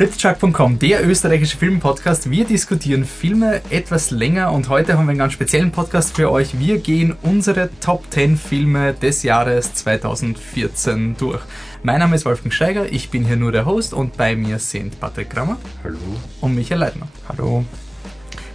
Fliptruck.com, der österreichische Filmpodcast. Wir diskutieren Filme etwas länger und heute haben wir einen ganz speziellen Podcast für euch. Wir gehen unsere Top 10 Filme des Jahres 2014 durch. Mein Name ist Wolfgang Steiger, ich bin hier nur der Host und bei mir sind Patrick Grammer. Hallo. Und Michael Leitner. Hallo.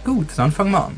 Gut, dann fangen wir an.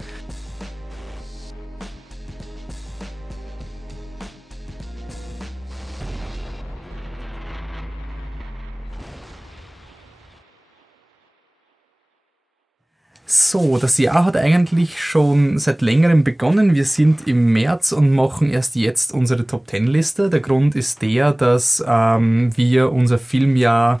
So, das Jahr hat eigentlich schon seit längerem begonnen. Wir sind im März und machen erst jetzt unsere Top Ten Liste. Der Grund ist der, dass ähm, wir unser Filmjahr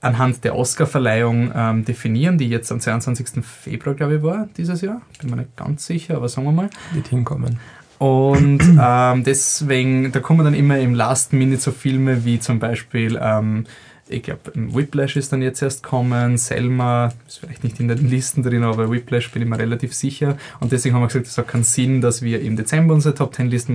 anhand der Oscarverleihung ähm, definieren, die jetzt am 22. Februar, glaube ich, war dieses Jahr. Bin mir nicht ganz sicher, aber sagen wir mal. Wird hinkommen. Und ähm, deswegen, da kommen dann immer im Last Minute so Filme wie zum Beispiel ähm, ich glaube, Whiplash ist dann jetzt erst kommen, Selma ist vielleicht nicht in den Listen drin, aber Whiplash bin ich mir relativ sicher. Und deswegen haben wir gesagt, es hat keinen Sinn, dass wir im Dezember unsere Top 10 Listen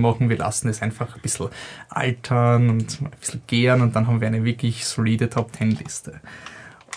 machen. Wir lassen es einfach ein bisschen altern und ein bisschen gären und dann haben wir eine wirklich solide Top 10 Liste.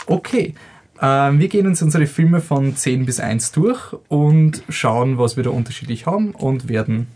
Okay. Ähm, wir gehen uns unsere Filme von 10 bis 1 durch und schauen, was wir da unterschiedlich haben und werden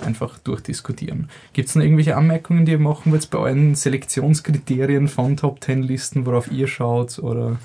einfach durchdiskutieren. Gibt es noch irgendwelche Anmerkungen, die ihr machen wollt bei euren Selektionskriterien von Top Ten Listen, worauf ihr schaut? Oder?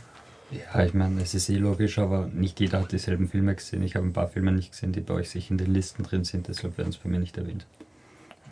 Ja, ich meine, es ist eh logisch, aber nicht jeder hat dieselben Filme gesehen. Ich habe ein paar Filme nicht gesehen, die bei euch sich in den Listen drin sind, deshalb werden es bei mir nicht erwähnt.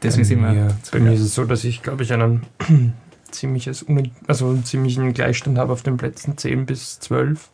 Deswegen sind wir. Ja, bei mir ist es so, dass ich, glaube ich, einen ziemliches, also einen ziemlichen Gleichstand habe auf den Plätzen 10 bis 12.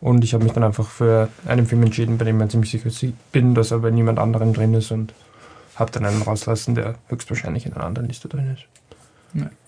Und ich habe mich dann einfach für einen Film entschieden, bei dem ich ziemlich sicher bin, dass er bei niemand anderem drin ist und habe dann einen rauslassen, der höchstwahrscheinlich in einer anderen Liste drin ist.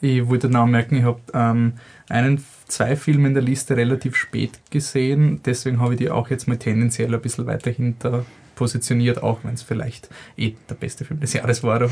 Ich wollte noch anmerken, ich habe ähm, einen, zwei Filme in der Liste relativ spät gesehen, deswegen habe ich die auch jetzt mal tendenziell ein bisschen weiter hinter positioniert, auch wenn es vielleicht eh der beste Film des Jahres war, oder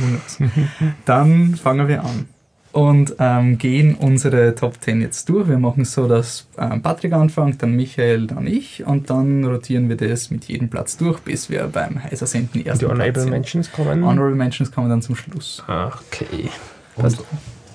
Dann fangen wir an und ähm, gehen unsere Top 10 jetzt durch. Wir machen es so, dass ähm, Patrick anfängt, dann Michael, dann ich und dann rotieren wir das mit jedem Platz durch, bis wir beim heißer Senden ersten Die Honorable Mentions kommen? Honorable Mentions kommen dann zum Schluss. Okay. Und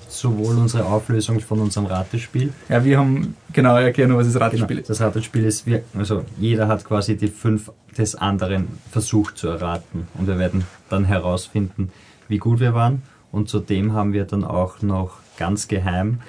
sowohl unsere Auflösung von unserem Ratespiel. Ja, wir haben, genau, erklären, was das Ratespiel genau, ist. Das Ratespiel ist, wir, also jeder hat quasi die fünf des anderen versucht zu erraten und wir werden dann herausfinden, wie gut wir waren und zudem haben wir dann auch noch ganz geheim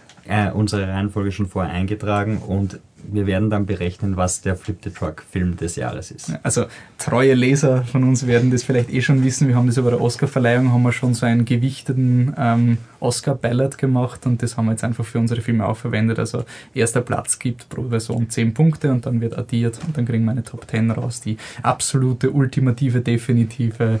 äh, unsere Reihenfolge schon vorher eingetragen und wir werden dann berechnen, was der Flip the Truck Film des Jahres ist. Also treue Leser von uns werden das vielleicht eh schon wissen. Wir haben das über der Oscar-Verleihung haben wir schon so einen gewichteten ähm, Oscar-Ballot gemacht und das haben wir jetzt einfach für unsere Filme auch verwendet. Also erster Platz gibt pro Person 10 Punkte und dann wird addiert und dann kriegen wir eine Top 10 raus, die absolute, ultimative, definitive,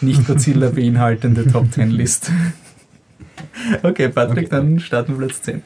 nicht Godzilla beinhaltende Top 10 List. okay, Patrick, okay. dann starten wir Platz 10.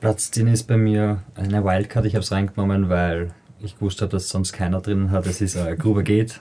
Platz 10 ist bei mir eine Wildcard. Ich habe es reingenommen, weil ich gewusst habe, dass sonst keiner drin hat. Es ist äh, Gruber Geht.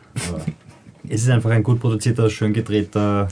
es ist einfach ein gut produzierter, schön gedrehter,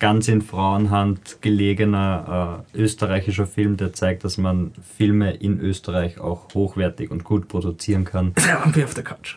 ganz in Frauenhand gelegener äh, österreichischer Film, der zeigt, dass man Filme in Österreich auch hochwertig und gut produzieren kann. Vampir auf der Couch.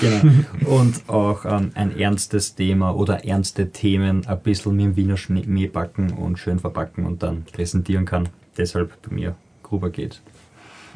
genau. Und auch ähm, ein ernstes Thema oder ernste Themen ein bisschen mit dem Wiener Schnee backen und schön verpacken und dann präsentieren kann deshalb bei mir Gruber geht.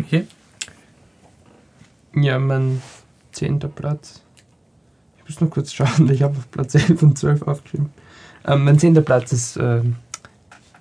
Okay. Ja, mein zehnter Platz. Ich muss noch kurz schauen, ich habe auf Platz 11 und 12 aufgeschrieben. Ähm, mein zehnter Platz ist äh,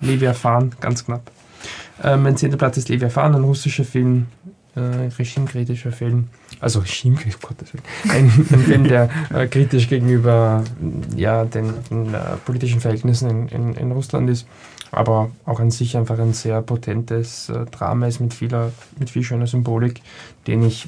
Leviathan, ganz knapp. Äh, mein zehnter Platz ist Leviathan, ein russischer Film, äh, regimekritischer Film. Also regimekritischer, Gottes Willen. Ein, ein Film, der äh, kritisch gegenüber ja, den, den äh, politischen Verhältnissen in, in, in Russland ist aber auch an sich einfach ein sehr potentes äh, Drama ist mit, vieler, mit viel schöner Symbolik, den ich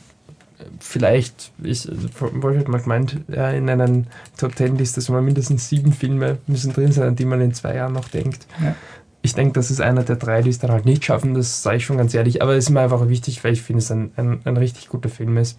äh, vielleicht, ich, Wolf hat mal gemeint, ja, in einer Top Ten Liste sollen mindestens sieben Filme müssen drin sein, an die man in zwei Jahren noch denkt. Ja. Ich denke, das ist einer der drei, die es dann halt nicht schaffen, das sage ich schon ganz ehrlich, aber es ist mir einfach wichtig, weil ich finde, es ein, ein, ein richtig guter Film ist,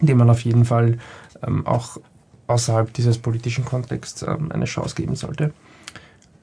dem man auf jeden Fall ähm, auch außerhalb dieses politischen Kontexts ähm, eine Chance geben sollte.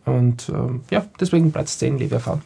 Und ähm, ja, deswegen Platz 10 Leviathan.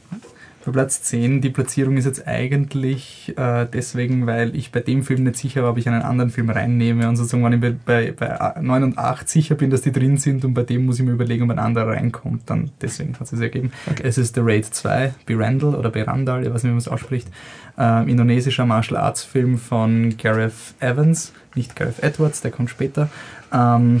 Bei Platz 10, die Platzierung ist jetzt eigentlich äh, deswegen, weil ich bei dem Film nicht sicher war, ob ich einen anderen Film reinnehme und sozusagen, wenn ich bei, bei 9 und 8 sicher bin, dass die drin sind und bei dem muss ich mir überlegen, ob ein anderer reinkommt, dann deswegen hat es sich ergeben. Okay. Es ist The Raid 2, Birandal oder Berandal, ich weiß nicht, wie man es ausspricht, äh, indonesischer Martial Arts Film von Gareth Evans, nicht Gareth Edwards, der kommt später. Ähm,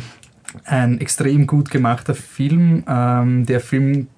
ein extrem gut gemachter Film. Ähm, der Film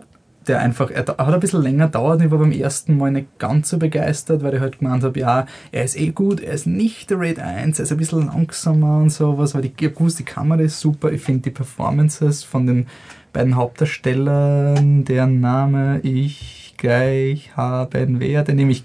der einfach, er hat ein bisschen länger dauert. Ich war beim ersten Mal nicht ganz so begeistert, weil ich halt gemeint habe, ja, er ist eh gut, er ist nicht der Raid 1, er ist ein bisschen langsamer und sowas, weil ich gewusst, die Kamera ist super. Ich finde die Performances von den beiden Hauptdarstellern, deren Name ich gleich haben werde, nämlich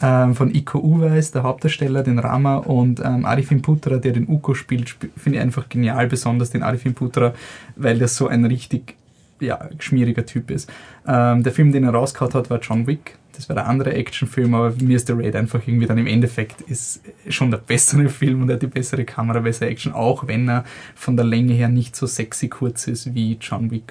ähm, von Iko Uweis, der Hauptdarsteller, den Rama und ähm, Arifin Putra, der den Uko spielt, sp finde ich einfach genial, besonders den Arifin Putra, weil der so ein richtig ja, schmieriger Typ ist. Ähm, der Film, den er rausgehauen hat, war John Wick. Das war der andere Actionfilm, aber mir ist der Raid einfach irgendwie dann im Endeffekt ist schon der bessere Film und er hat die bessere Kamera, bessere Action, auch wenn er von der Länge her nicht so sexy kurz ist wie John Wick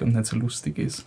und nicht so lustig ist.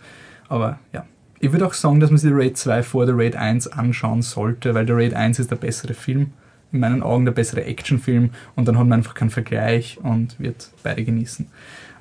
Aber ja, ich würde auch sagen, dass man sich Raid 2 vor der Raid 1 anschauen sollte, weil der Raid 1 ist der bessere Film. In meinen Augen der bessere Actionfilm und dann hat man einfach keinen Vergleich und wird beide genießen.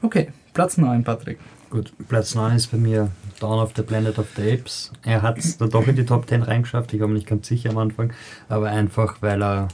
Okay, Platz 9, Patrick. Gut, Platz 9 ist bei mir Dawn of the Planet of the Apes. Er hat es da doch in die Top 10 reingeschafft, ich war mir nicht ganz sicher am Anfang, aber einfach weil er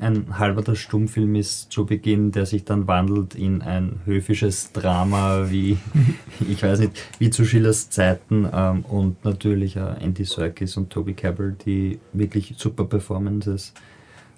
ein halber Stummfilm ist zu Beginn, der sich dann wandelt in ein höfisches Drama, wie, ich weiß nicht, wie zu Schillers Zeiten ähm, und natürlich äh, Andy Serkis und Toby Cabell, die wirklich super Performances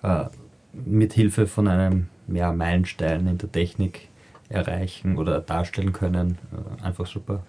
äh, mit Hilfe von einem ja, Meilenstein in der Technik erreichen oder darstellen können. Äh, einfach super.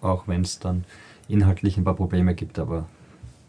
Auch wenn es dann inhaltlich ein paar Probleme gibt, aber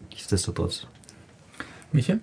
nichtsdestotrotz. Michael?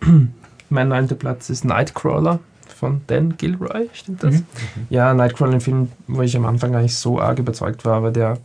Mein neunter Platz ist Nightcrawler von Dan Gilroy, stimmt das? Mhm. Ja, Nightcrawler, ein Film, wo ich am Anfang gar nicht so arg überzeugt war, aber der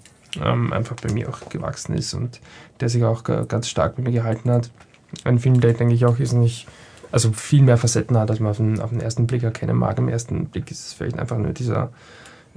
ähm, einfach bei mir auch gewachsen ist und der sich auch ganz stark bei mir gehalten hat. Ein Film, der denke ich auch ist nicht also viel mehr Facetten hat, als man auf den, auf den ersten Blick erkennen mag. Am ersten Blick ist es vielleicht einfach nur dieser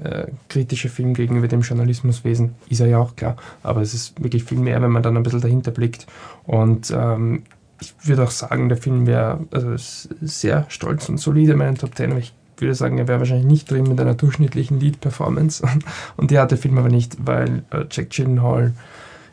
äh, kritische Film gegenüber dem Journalismuswesen, ist er ja auch klar, aber es ist wirklich viel mehr, wenn man dann ein bisschen dahinter blickt. Und ähm, ich würde auch sagen, der Film wäre also sehr stolz und solide in meinen Top 10, aber ich würde sagen, er wäre wahrscheinlich nicht drin mit einer durchschnittlichen Lead-Performance. Und die hat der Film aber nicht, weil äh, Jack Gyllenhaal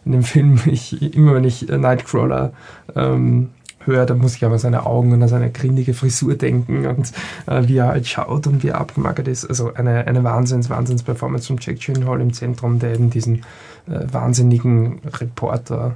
in dem Film, ich, immer wenn ich äh, Nightcrawler ähm, höre, dann muss ich aber seine Augen und an seine grindige Frisur denken und äh, wie er halt schaut und wie er abgemagert ist. Also eine, eine Wahnsinns, Wahnsinns-Performance von Jack Gyllenhaal im Zentrum, der eben diesen äh, wahnsinnigen Reporter,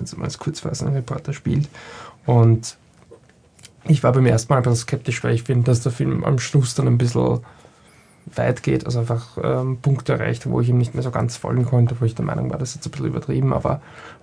also als kurzfassenden Reporter spielt. Und ich war beim ersten Mal ein bisschen skeptisch, weil ich finde, dass der Film am Schluss dann ein bisschen weit geht, also einfach ähm, Punkte erreicht, wo ich ihm nicht mehr so ganz folgen konnte, wo ich der Meinung war, das ist jetzt ein bisschen übertrieben, aber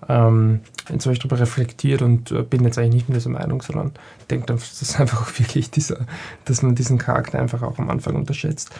ähm, jetzt habe ich darüber reflektiert und äh, bin jetzt eigentlich nicht mehr dieser Meinung, sondern denke, dass das einfach auch wirklich dieser, dass man diesen Charakter einfach auch am Anfang unterschätzt.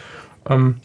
Ähm,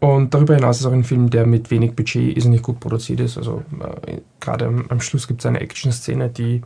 und darüber hinaus ist auch ein Film, der mit wenig Budget irrsinnig gut produziert ist. Also äh, gerade am, am, Schluss gibt es eine Action-Szene, die,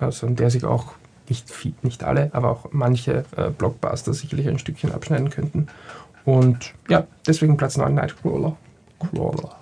also an der sich auch nicht, nicht alle, aber auch manche äh, Blockbuster sicherlich ein Stückchen abschneiden könnten. Und ja, deswegen Platz 9 Nightcrawler. Crawler.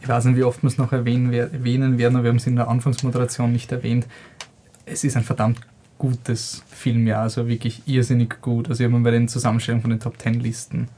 Ich weiß nicht, wie oft wir es noch erwähnen, erwähnen werden, aber wir haben es in der Anfangsmoderation nicht erwähnt. Es ist ein verdammt gutes Filmjahr, also wirklich irrsinnig gut. Also ich habe bei den Zusammenstellungen von den Top 10 Listen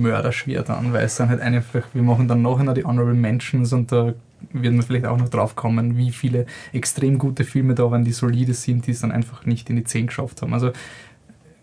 mörderschwer dann, weil es dann halt einfach, wir machen dann noch die Honorable Mentions und da werden wir vielleicht auch noch drauf kommen, wie viele extrem gute Filme da waren, die solide sind, die es dann einfach nicht in die 10 geschafft haben. Also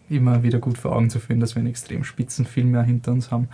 immer wieder gut vor Augen zu führen, dass wir einen extrem spitzen Film mehr hinter uns haben.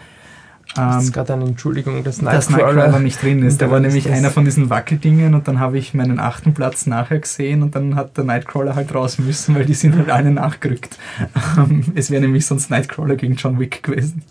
Das ist ähm, gerade eine Entschuldigung, dass Nightcrawler, Nightcrawler nicht drin ist. Der war nämlich einer von diesen Wackeldingen und dann habe ich meinen achten Platz nachher gesehen und dann hat der Nightcrawler halt raus müssen, weil die sind halt alle nachgerückt. Ähm, es wäre nämlich sonst Nightcrawler gegen John Wick gewesen.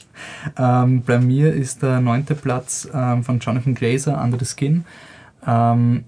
Ähm, bei mir ist der neunte Platz von Jonathan Glazer, Under the Skin, weil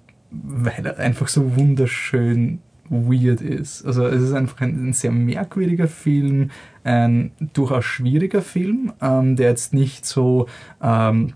er einfach so wunderschön weird ist. Also es ist einfach ein, ein sehr merkwürdiger Film, ein durchaus schwieriger Film, ähm, der jetzt nicht so... Ähm,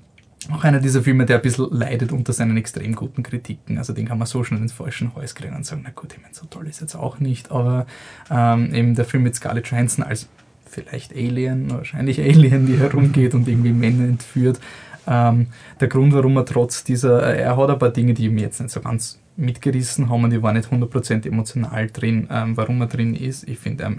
auch einer dieser Filme, der ein bisschen leidet unter seinen extrem guten Kritiken. Also den kann man so schnell ins falsche Häus kriegen und sagen, na gut, ich meine, so toll ist jetzt auch nicht. Aber ähm, eben der Film mit Scarlett Johansson als vielleicht Alien, wahrscheinlich Alien, die herumgeht und irgendwie Männer entführt, Ähm, der Grund, warum er trotz dieser, äh, er hat ein paar Dinge, die mir jetzt nicht so ganz mitgerissen haben und die waren nicht 100% emotional drin. Ähm, warum er drin ist, ich finde ihn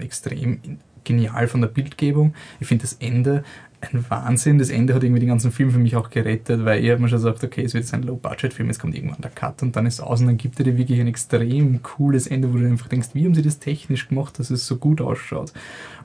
extrem genial von der Bildgebung. Ich finde das Ende ein Wahnsinn. Das Ende hat irgendwie den ganzen Film für mich auch gerettet, weil ich habe mir schon gesagt, okay, es wird jetzt ein Low-Budget-Film, jetzt kommt irgendwann der Cut und dann ist es aus und dann gibt er dir wirklich ein extrem cooles Ende, wo du einfach denkst, wie haben sie das technisch gemacht, dass es so gut ausschaut.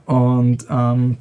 Und ähm,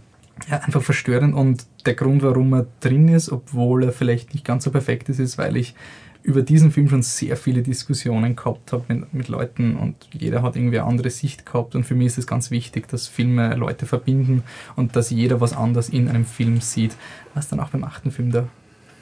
ja, einfach verstörend und der Grund, warum er drin ist, obwohl er vielleicht nicht ganz so perfekt ist, ist, weil ich über diesen Film schon sehr viele Diskussionen gehabt habe mit, mit Leuten und jeder hat irgendwie eine andere Sicht gehabt und für mich ist es ganz wichtig, dass Filme Leute verbinden und dass jeder was anderes in einem Film sieht, was dann auch beim achten Film der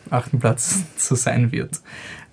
achten Platz so sein wird.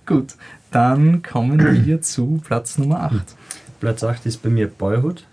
Gut, dann kommen wir zu Platz Nummer 8. Platz 8 ist bei mir Boyhood.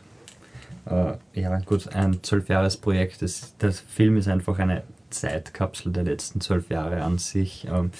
Äh, ja, gut, ein zwölfjahresprojekt. Der Film ist einfach eine Zeitkapsel der letzten zwölf Jahre an sich. Ähm,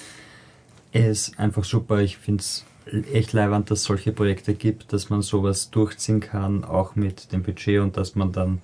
ist einfach super. Ich finde es echt leibend, dass es solche Projekte gibt, dass man sowas durchziehen kann, auch mit dem Budget und dass man dann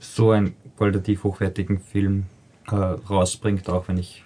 so einen qualitativ hochwertigen Film äh, rausbringt, auch wenn ich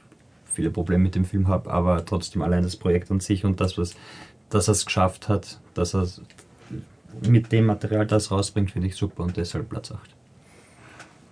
viele Probleme mit dem Film habe, aber trotzdem allein das Projekt an sich und das, was dass er es geschafft hat, dass er mit dem Material das rausbringt, finde ich super und deshalb Platz 8.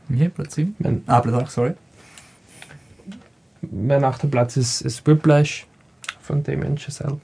Ja, Platz 7. Ah, Platz 8, sorry. Mein achter Platz ist, ist Whiplash von Damien Chazelle,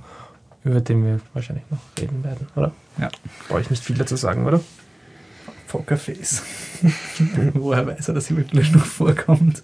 über den wir wahrscheinlich noch reden werden, oder? Ja. Brauche ich nicht viel dazu sagen, oder? Pokerface. Woher weiß er, dass Whiplash noch vorkommt?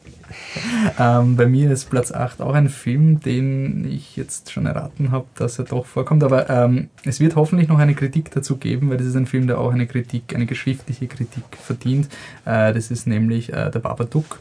Ähm, bei mir ist Platz 8 auch ein Film, den ich jetzt schon erraten habe, dass er doch vorkommt. Aber ähm, es wird hoffentlich noch eine Kritik dazu geben, weil das ist ein Film, der auch eine Kritik, eine geschriftliche Kritik verdient. Äh, das ist nämlich äh, der Babadook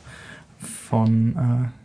von äh,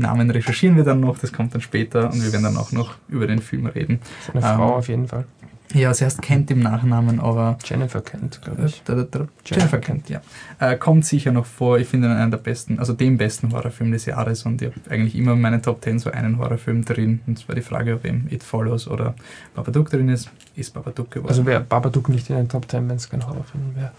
Namen recherchieren wir dann noch, das kommt dann später und wir werden dann auch noch über den Film reden. Eine Frau ähm, auf jeden Fall. Ja, sie heißt Kent im Nachnamen, aber. Jennifer Kent, glaube ich. Da, da, da, Jennifer Kent, ja. Äh, kommt sicher noch vor. Ich finde einen der besten, also den besten Horrorfilm des Jahres und ich habe eigentlich immer in meinen Top 10 so einen Horrorfilm drin. Und zwar die Frage, ob eben It Follows oder Babadook drin ist. Ist Babadook geworden. Also wäre Babadook nicht in den Top 10, wenn es kein Horrorfilm wäre?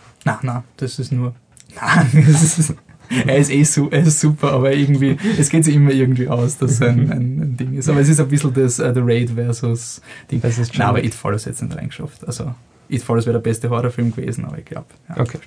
Na, na, das ist nur. Nein, das ist er ist eh su er ist super, aber irgendwie, es geht sich immer irgendwie aus, dass es ein, ein, ein, Ding ist. Aber es ist ein bisschen das uh, The Raid versus Ding. Das ist Nein, aber It Follows jetzt nicht reingeschafft. Also It Follows wäre der beste Horrorfilm gewesen, aber ich glaube. Ja. Okay.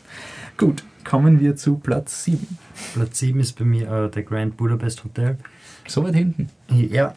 Gut, kommen wir zu Platz 7. Platz 7 ist bei mir uh, der Grand Budapest Hotel. So weit hinten? Ja.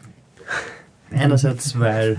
Einerseits, weil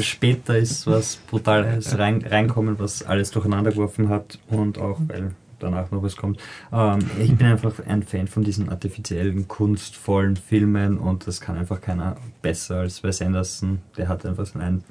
später ist was Brutales rein, reinkommen, was alles durcheinander geworfen hat und auch weil danach noch was kommt. Ähm, ich bin einfach ein Fan von diesen artifiziellen, kunstvollen Filmen und das kann einfach keiner besser als Wes Anderson. Der hat einfach seinen,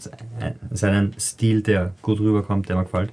seinen Stil, der gut rüberkommt, der mir gefällt.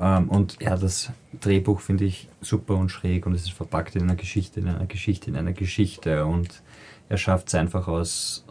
Ähm, und ja, das Drehbuch finde ich super und schräg und es ist verpackt in einer Geschichte, in einer Geschichte, in einer Geschichte und er schafft es einfach aus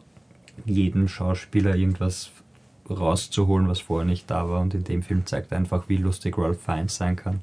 jedem Schauspieler irgendwas rauszuholen, was vorher nicht da war und in dem Film zeigt er einfach, wie lustig Ralph Fiennes sein kann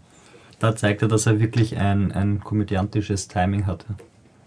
da zeigt er, dass er wirklich ein, ein komödiantisches Timing hatte.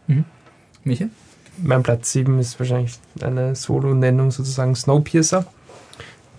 Mhm. Michael? Mein Platz 7 ist wahrscheinlich eine Solo-Nennung sozusagen Snowpiercer.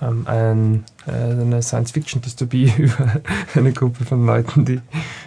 Ähm, ein, äh, eine Science-Fiction-Dystopie über eine Gruppe von Leuten, die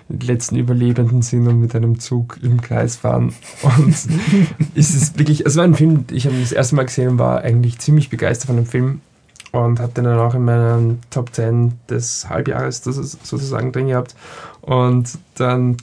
die letzten Überlebenden sind und mit einem Zug im Kreis fahren. Und ist es wirklich, es war ein Film, ich habe ihn das erste Mal gesehen und war eigentlich ziemlich begeistert von dem Film und den dann auch in meinen Top 10 des Halbjahres sozusagen drin gehabt. Und dann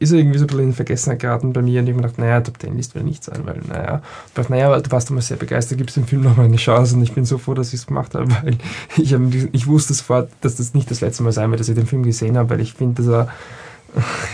ist er irgendwie so ein bisschen in Vergessenheit geraten bei mir und ich habe gedacht, naja, Top 10 List will nicht sein, weil, naja, ich dachte, naja, du warst immer sehr begeistert, gibst dem Film nochmal eine Chance und ich bin so froh, dass ich es gemacht habe, weil ich, hab, ich wusste sofort, dass das nicht das letzte Mal sein wird, dass ich den Film gesehen habe, weil ich finde, dass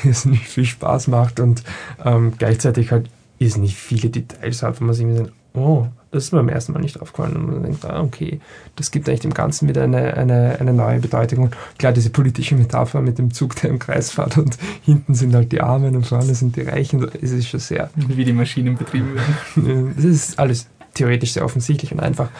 er nicht viel Spaß macht und ähm, gleichzeitig halt ist nicht viele Details hat, wo man sich denkt, oh, das ist beim ersten Mal nicht aufgefallen. Und man denkt, ah, okay, das gibt eigentlich dem Ganzen wieder eine, eine, eine neue Bedeutung. Klar, diese politische Metapher mit dem Zug, der im Kreis fährt und hinten sind halt die Armen und vorne sind die Reichen, es ist schon sehr... Wie die Maschinen betrieben werden. Das ist alles theoretisch sehr offensichtlich und einfach,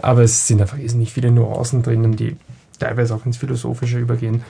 aber es sind einfach nicht viele Nuancen drinnen, die teilweise auch ins Philosophische übergehen,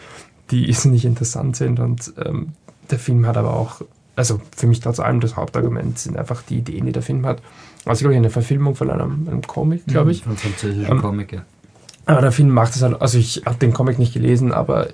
die nicht interessant sind und ähm, der Film hat aber auch, also für mich trotz allem das Hauptargument sind einfach die Ideen, die der Film hat also, glaube ich, eine Verfilmung von einem, einem Comic, glaube mhm, ich. Von französischen ähm, Comic, ja. Aber der Film macht es halt, also ich habe den Comic nicht gelesen, aber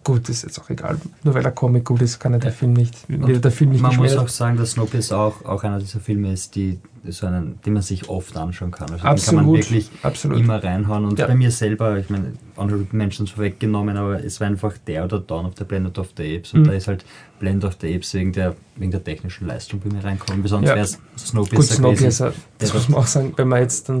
gut, ist jetzt auch egal. Nur weil der Comic gut ist, kann er der Film nicht, wird der Film nicht Man muss auch sagen, dass Snowpiercer auch, auch einer dieser Filme ist, die, so einen, den man sich oft anschauen kann. Also den kann Absolut, man wirklich absolut. immer reinhauen. Und Ja. bei mir selber, ich meine, Honorable Mentions vorweggenommen, aber es war einfach der oder Dawn of the Planet of the Apes. Und Mhm. da ist halt Planet of the Apes wegen der, wegen der technischen Leistung bei mir reinkommen. Besonders Ja. wäre es Gut, Snowpiercer gewesen. Snowpiercer, das muss man auch sagen, wenn man jetzt dann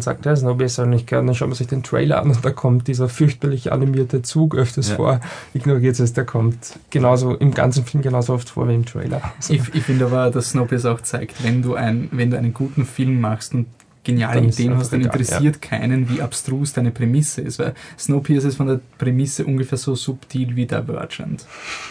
sagt, ja, Snowpiercer nicht gern, dann schaut man sich den Trailer an und da kommt dieser fürchterlich animierte Zug öfters Ja. vor. Ignoriert es, der kommt genauso im ganzen Film genauso oft vor wie im Trailer. Also, Ich, ich finde aber, dass Snowpiercer auch zeigt, wenn du, ein, wenn du einen guten Film machst und geniale Dann Ideen hast, dann egal, interessiert keinen, wie abstrus deine Prämisse ist. Weil Snowpiercer ist von der Prämisse ungefähr so subtil wie Divergent.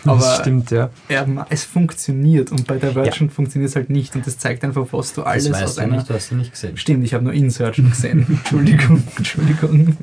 Aber das stimmt, ja. er, es funktioniert und bei Divergent funktioniert es halt nicht und das zeigt einfach, was du alles Das aus weißt du einer... nicht, du hast ihn nicht gesehen. Stimmt, ich habe nur Insurgent gesehen. Entschuldigung, Entschuldigung.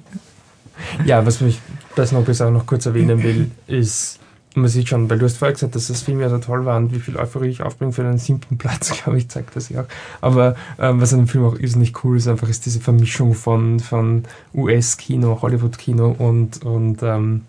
Ja, was ich bei Snowpiercer auch noch kurz erwähnen will, ist, man sieht schon, weil du hast vorher gesagt, dass das Film ja so toll war und wie viel Euphorie ich aufbringe für einen siebten Platz, glaube ich, zeigt das ja auch. Aber ähm, was an dem Film auch irrsinnig cool ist, einfach ist diese Vermischung von, von US-Kino, Hollywood-Kino und, und ähm,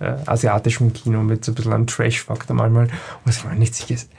äh, asiatischem Kino mit so ein bisschen einem Trash-Faktor manchmal. Was ich mir nicht sicher ist,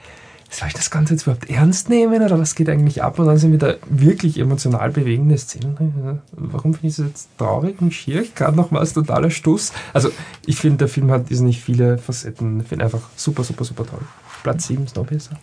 soll ich das Ganze jetzt überhaupt ernst nehmen oder was geht eigentlich ab? Und dann sind wieder wirklich emotional bewegende Szenen Warum finde ich das jetzt traurig und schier? Gerade noch was totaler Stuss. Also, ich finde, der Film hat nicht viele Facetten. Ich finde einfach super, super, super toll. Platz 7 Snowpiercer.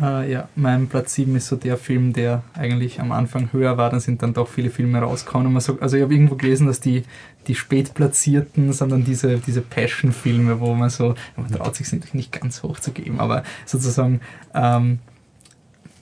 Äh, ja, mein Platz 7 ist so der Film, der eigentlich am Anfang höher war, dann sind dann doch viele Filme rausgekommen. Und man sagt, also ich habe irgendwo gelesen, dass die, die spätplatzierten sind dann diese, diese Passion-Filme, wo man so, man traut sich natürlich nicht ganz hoch zu geben, aber sozusagen, ähm,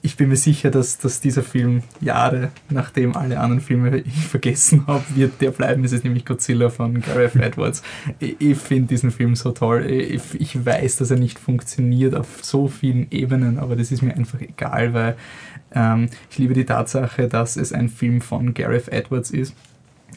ich bin mir sicher, dass, dass dieser Film Jahre nachdem alle anderen Filme ich vergessen habe, wird der bleiben. Es ist nämlich Godzilla von Gareth Edwards. Ich, ich finde diesen Film so toll. Ich, ich weiß, dass er nicht funktioniert auf so vielen Ebenen, aber das ist mir einfach egal, weil ähm, ich liebe die Tatsache, dass es ein Film von Gareth Edwards ist.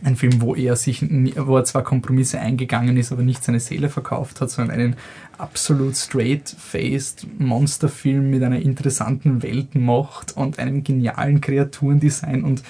Ein Film, wo er sich, wo er zwar Kompromisse eingegangen ist, aber nicht seine Seele verkauft hat, sondern einen absolut straight-faced Monsterfilm mit einer interessanten Welt macht und einem genialen Kreaturendesign und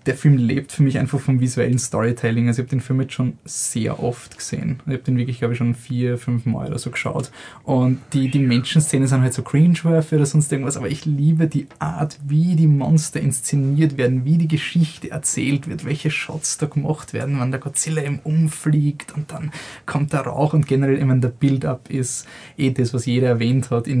der Film lebt für mich einfach vom visuellen Storytelling. Also ich habe den Film jetzt schon sehr oft gesehen. Ich habe den wirklich, glaube ich, schon vier, fünf Mal oder so geschaut. Und die, die Menschenszenen sind halt so cringeworthy oder sonst irgendwas, aber ich liebe die Art, wie die Monster inszeniert werden, wie die Geschichte erzählt wird, welche Shots da gemacht werden, wenn der Godzilla eben umfliegt und dann kommt der Rauch und generell immer der Build-up ist eh das, was jeder erwähnt hat in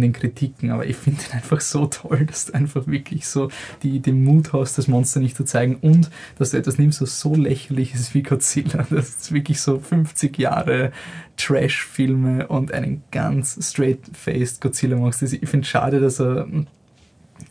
den Kritiken, aber ich finde den einfach so toll, dass du einfach wirklich so die, den Mut hast, das Monster nicht zu zeigen und dass du etwas nimmst, was so lächerlich ist wie Godzilla. Das ist wirklich so 50 Jahre Trash-Filme und einen ganz straight-faced Godzilla machst. Das- Ich finde es schade, dass er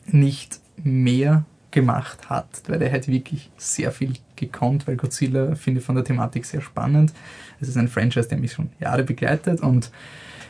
nicht mehr gemacht hat, weil er hat wirklich sehr viel gekonnt, weil Godzilla finde ich von der Thematik sehr spannend. Es ist ein Franchise, der mich schon Jahre begleitet und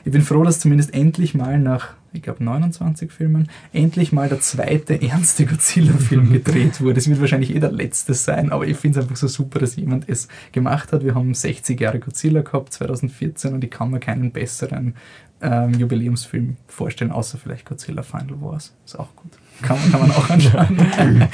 ich bin froh, dass zumindest endlich mal nach, ich glaube, 29 Filmen, endlich mal der zweite ernste Godzilla-Film gedreht wurde. Es wird wahrscheinlich eh der letzte sein, aber ich finde es einfach so super, dass jemand es gemacht hat. Wir haben 60 Jahre Godzilla gehabt, 2014, und ich kann mir keinen besseren ähm, Jubiläumsfilm vorstellen, außer vielleicht Godzilla Final Wars. Ist auch gut. Kann man, kann man auch anschauen.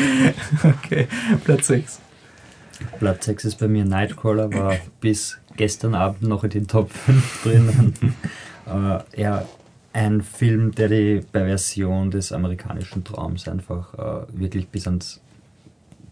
okay, Platz 6. Platz 6 ist bei mir Nightcrawler, war bis gestern Abend noch in den Top 5 drin. äh, ja, ein Film, der die Perversion des amerikanischen Traums einfach äh, wirklich bis ans,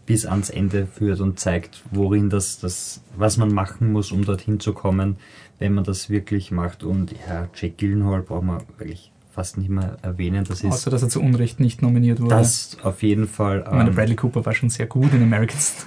bis ans Ende führt und zeigt, worin das, das, was man machen muss, um dorthin zu kommen, wenn man das wirklich macht. Und ja, Jake Gyllenhaal braucht man wirklich fast nicht mehr erwähnen. Das ist Außer, dass er zu Unrecht nicht nominiert wurde. das auf jeden Fall. ich meine, ähm, Bradley Cooper war schon sehr gut in American Style.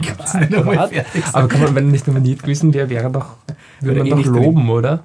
Ich kann's nicht einmal Privat. fertig sagen. Aber kann man, wenn er nicht nominiert gewesen wäre, wäre er doch, würde man eh doch nicht drin. loben, oder?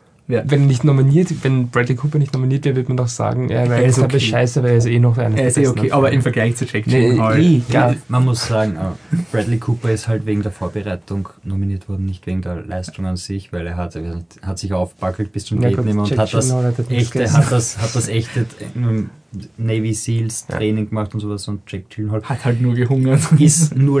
Ja. Wenn nicht nominiert, wenn Bradley Cooper nicht nominiert wäre, würde man doch sagen, er Er ist okay. scheiße, weil er ist eh noch einer Er ist eh okay, aber im Vergleich zu Jack Nee, Gyllenhaal. eh, ja. Man muss sagen, äh, Bradley Cooper ist halt wegen der Vorbereitung nominiert worden, nicht wegen der Leistung an sich, weil er hat, er hat sich aufbackelt bis zum Ja, nicht mehr und Jack hat das, nicht echte, hat, das, hat das echte ähm, Navy Seals Ja. Training gemacht und sowas und Jack Gyllenhaal Hat halt nur gehungert. ist nur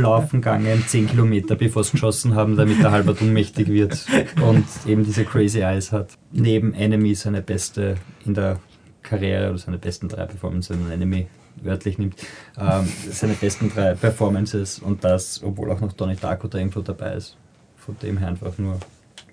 laufen gegangen, 10 Kilometer bevor sie geschossen haben, damit er halber ohnmächtig wird und eben diese Crazy Eyes hat. Neben Enemy seine beste in der Karriere oder seine besten drei Performances, wenn man Enemy wörtlich nimmt, ähm, seine besten drei Performances und das, obwohl auch noch Donnie Darko da irgendwo dabei ist. Von dem her einfach nur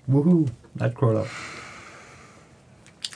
Wuhu. Nightcrawler.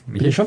Bin ich schon?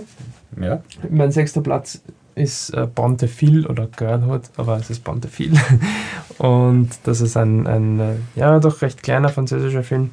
Ja. Mein sechster Platz ist äh, Bontefil oder Girlhood, aber es ist Bontefil. Und das ist ein, ein äh, ja, doch recht kleiner französischer Film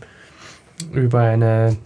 über eine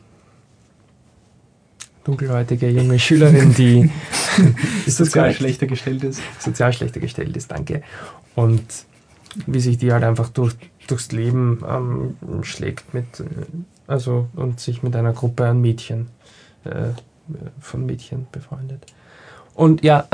dunkelhäutige junge Schülerin, die sozial sozial, schlechter gestellt ist. sozial schlechter gestellt ist, danke. Und wie sich die halt einfach durch, durchs Leben ähm, schlägt mit, äh, also und sich mit einer Gruppe an Mädchen, äh, von Mädchen befreundet. Und ja,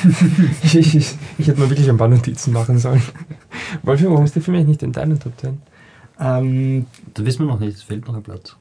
ich, ich, ich hätte mir wirklich ein paar Notizen machen sollen. Wolfi, warum ist der Film eigentlich nicht in deinen Top 10? Ähm, Da wissen wir noch nicht, es fehlt noch ein Platz.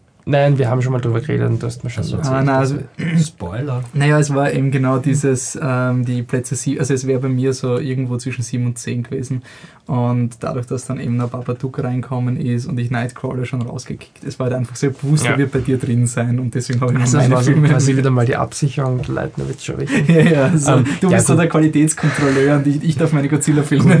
Nein, wir haben schon mal drüber geredet und du hast mir schon so. erzählt. ah, na, dass- also, Spoiler. naja, es war eben genau dieses, ähm, die Plätze, sie- also es wäre bei mir so irgendwo zwischen 7 und 10 gewesen. Und dadurch, dass dann eben noch Babadook reinkommen ist und ich Nightcrawler schon rausgekickt, es war halt einfach sehr bewusst, Ja. der wird bei dir drin sein und deswegen habe ich noch also das meine war so Filme quasi wieder mal die Absicherung der Leitnowitz schon richtig. Ja, ja, so, Ähm, du ja, bist so der Qualitätskontrolleur und ich, ich darf meine Godzilla-Filme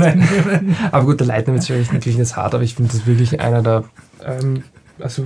reinnehmen. Aber gut, der Leitnowitz ist natürlich nicht hart, aber ich finde das wirklich einer der, ähm, also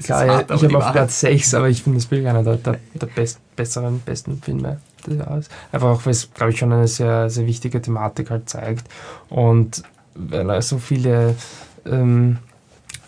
klar, hart, ich habe auf. Platz 6, aber ich finde das wirklich einer der, der, der best, besseren, besten Filme des Jahres. Einfach auch, weil es, glaube ich, schon eine sehr, sehr wichtige Thematik halt zeigt und weil er so viele, ähm,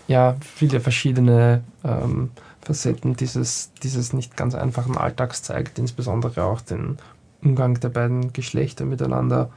ja, viele verschiedene ähm, Facetten dieses, dieses nicht ganz einfachen Alltags zeigt, insbesondere auch den Umgang der beiden Geschlechter miteinander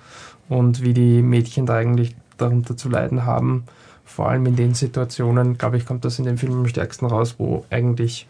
und wie die Mädchen da eigentlich darunter zu leiden haben. Vor allem in den Situationen, glaube ich, kommt das in dem Film am stärksten raus, wo eigentlich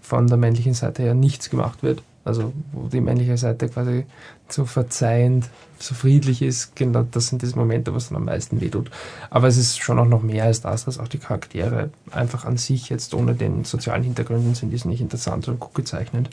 von der männlichen Seite her nichts gemacht wird. Also wo die männliche Seite quasi so verzeihend, so friedlich ist. Genau das sind diese Momente, was dann am meisten wehtut. Aber es ist schon auch noch mehr als das, dass auch die Charaktere einfach an sich jetzt ohne den sozialen Hintergründen sind, die sind nicht interessant und gut gezeichnet.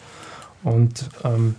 Und ähm,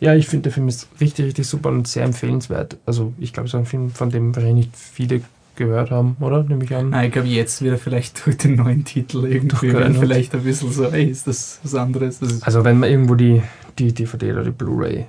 ja, ich finde, der Film ist richtig, richtig super und sehr empfehlenswert. Also ich glaube, es ist ein Film, von dem wahrscheinlich nicht viele gehört haben, oder? Nehme ich an. Nein, ich glaube, jetzt wieder vielleicht durch den neuen Titel irgendwie Durch werden Girlhood. vielleicht ein bisschen so, ey, ist das was anderes? Das ist, Also wenn man irgendwo die, die DVD oder die Blu-ray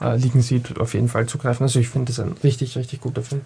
äh, liegen sieht, auf jeden Fall zugreifen. Also ich finde, das ist ein richtig, richtig guter Film.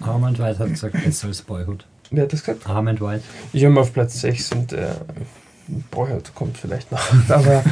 Armand White hat gesagt, besser als Boyhood. Wer hat das gesagt? Armand White. Ich habe ihn auf Platz 6 und äh, Boyhood kommt vielleicht noch. Aber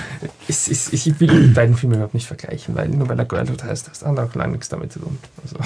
es, es, ich will die beiden Filme überhaupt nicht vergleichen, weil nur weil er Girlhood heißt, das hat auch lange nichts damit zu tun. Also,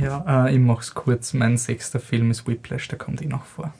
ja, äh, ich mach's kurz. Mein sechster Film ist Whiplash, der kommt eh noch vor.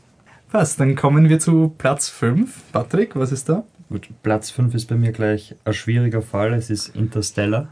Passt, dann kommen wir zu Platz 5. Patrick, was ist da? Gut, Platz 5 ist bei mir gleich ein schwieriger Fall. Es ist Interstellar.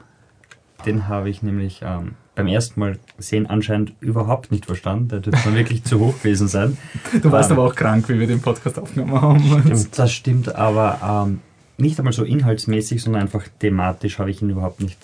Den habe ich nämlich ähm, beim ersten Mal sehen anscheinend überhaupt nicht verstanden. Der dürfte wirklich zu hoch gewesen sein. Du warst Ähm, aber auch krank, wie wir den Podcast aufgenommen haben. Das stimmt, aber ähm, nicht einmal so inhaltsmäßig, sondern einfach thematisch habe ich ihn überhaupt nicht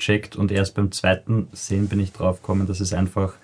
gecheckt. Und erst beim zweiten Sehen bin ich drauf gekommen, dass es einfach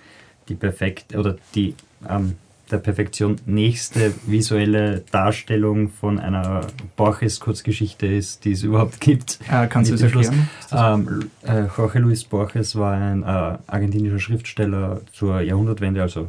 die perfekte oder die ähm, der Perfektion nächste visuelle Darstellung von einer Borges-Kurzgeschichte ist, die es überhaupt gibt. Äh, kannst du es erklären? Ähm, äh, Jorge Luis Borges war ein äh, argentinischer Schriftsteller zur Jahrhundertwende, also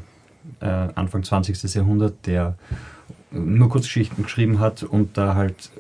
äh, Anfang 20. Jahrhundert, der nur Kurzgeschichten geschrieben hat und da halt,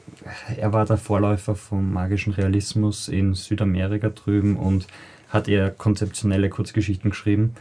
er war der Vorläufer vom magischen Realismus in Südamerika drüben und hat eher konzeptionelle Kurzgeschichten geschrieben.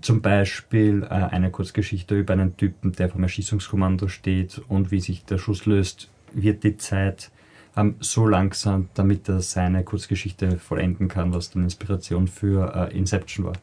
Zum Beispiel äh, eine Kurzgeschichte über einen Typen, der vom Erschießungskommando steht und wie sich der Schuss löst, wird die Zeit ähm, so langsam, damit er seine Kurzgeschichte vollenden kann, was dann Inspiration für äh, Inception war.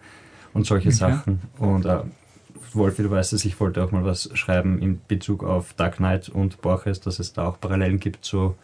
Und solche Okay. Sachen. Und äh, Wolfi, du weißt es, ich wollte auch mal was schreiben in Bezug auf Dark Knight und Borges, dass es da auch Parallelen gibt zu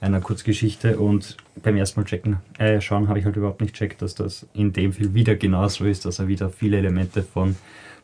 einer Kurzgeschichte. Und beim ersten Mal checken, äh, schauen habe ich halt überhaupt nicht checkt, dass das in dem Film wieder genauso ist, dass er wieder viele Elemente von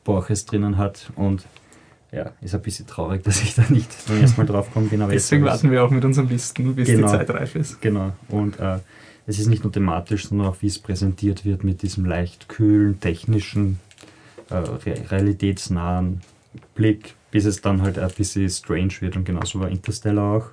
Borges drinnen hat. Und ja, ist ein bisschen traurig, dass ich da nicht beim ersten Mal drauf. Aber jetzt Deswegen warten wir auch mit unseren Listen, bis Genau. die Zeit reif ist. Genau. Und äh, es ist nicht nur thematisch, sondern auch wie es präsentiert wird mit diesem leicht kühlen, technischen, realitätsnahen Blick, bis es dann halt ein bisschen strange wird und genauso war Interstellar auch.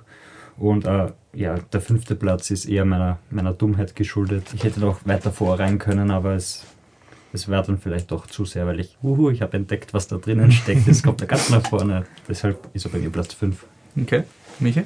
Und äh, ja, der fünfte Platz ist eher meiner, meiner Dummheit geschuldet. Ich hätte noch weiter vorrein können, aber es, es wäre dann vielleicht doch zu sehr, weil ich, uhu, ich habe entdeckt, was da drinnen steckt. Es kommt da ganz nach vorne. Deshalb ist er bei mir Platz 5. Okay, Michi?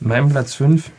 mein Platz 5.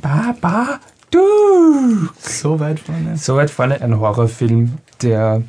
Baba, du! So weit vorne. So weit vorne ein Horrorfilm, der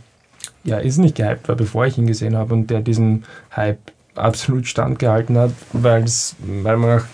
ja, ist nicht gehypt war, bevor ich ihn gesehen habe und der diesen Hype absolut standgehalten hat, weil es, weil man auch,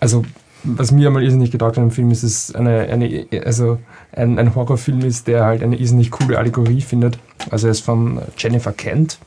also was mir einmal irrsinnig getaugt hat im Film ist, es eine, eine, also ein, ein Horrorfilm ist, der halt eine irrsinnig coole Allegorie findet. Also er ist von Jennifer Kent.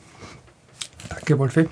Danke, Wolfi.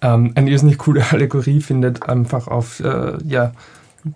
Ähm, eine irrsinnig coole Allegorie findet einfach auf äh, ja,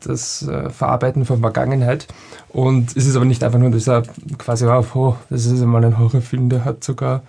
das äh, Verarbeiten von Vergangenheit. Und es ist aber nicht einfach nur dieser quasi, oh, das ist einmal ein Horrorfilm, der hat sogar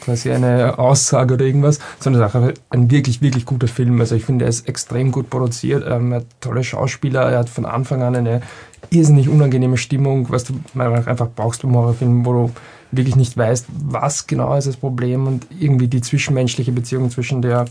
quasi eine Aussage oder irgendwas, sondern es ist auch ein wirklich, wirklich guter Film. Also ich finde, er ist extrem gut produziert, ähm, er hat tolle Schauspieler, er hat von Anfang an eine irrsinnig unangenehme Stimmung, was du einfach brauchst beim Horrorfilm, wo du wirklich nicht weißt, was genau ist das Problem und irgendwie die zwischenmenschliche Beziehung zwischen der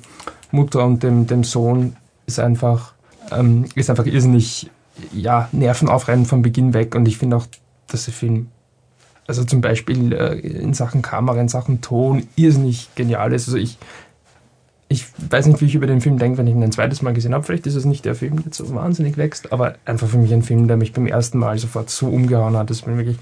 Mutter und dem, dem Sohn ist einfach, ähm, ist einfach irrsinnig ja, nervenaufreibend von Beginn weg und ich finde auch, dass der Film also zum Beispiel äh, in Sachen Kamera, in Sachen Ton, irrsinnig genial ist. Also ich, ich weiß nicht, wie ich über den Film denke, wenn ich ihn ein zweites Mal gesehen habe. Vielleicht ist es nicht der Film, der so wahnsinnig wächst, aber einfach für mich ein Film, der mich beim ersten Mal sofort so umgehauen hat, dass mir wirklich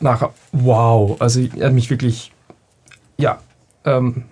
nachher, wow, also er hat mich wirklich, ja, ähm,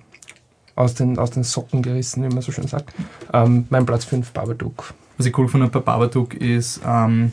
aus, den, aus den Socken gerissen, wie man so schön sagt. Ähm, mein Platz 5, Babadook. Was ich cool fand bei Babadook ist, ähm,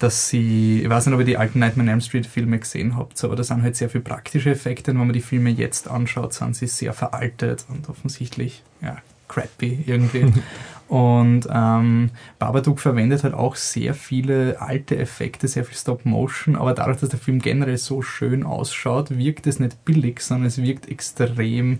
dass sie, ich weiß nicht, ob ihr die alten Nightmare on Elm Street Filme gesehen habt, aber da sind halt sehr viele praktische Effekte und wenn man die Filme jetzt anschaut, sind sie sehr veraltet und offensichtlich, ja, crappy irgendwie. und ähm, Babadook verwendet halt auch sehr viele alte Effekte, sehr viel Stop-Motion, aber dadurch, dass der Film generell so schön ausschaut, wirkt es nicht billig, sondern es wirkt extrem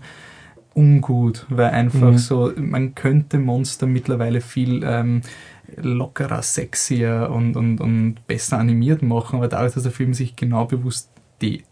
ungut, weil einfach mhm. so, man könnte Monster mittlerweile viel ähm, lockerer, sexier und, und, und besser animiert machen, aber dadurch, dass der Film sich genau bewusst die,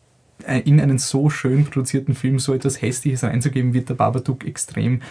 äh, in einen so schön produzierten Film so etwas Hässliches reinzugeben, wird der Babadook extrem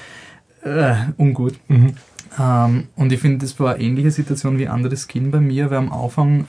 äh, ungut. Mhm. Ähm, und ich finde, das war eine ähnliche Situation wie andere Skin bei mir, weil am Anfang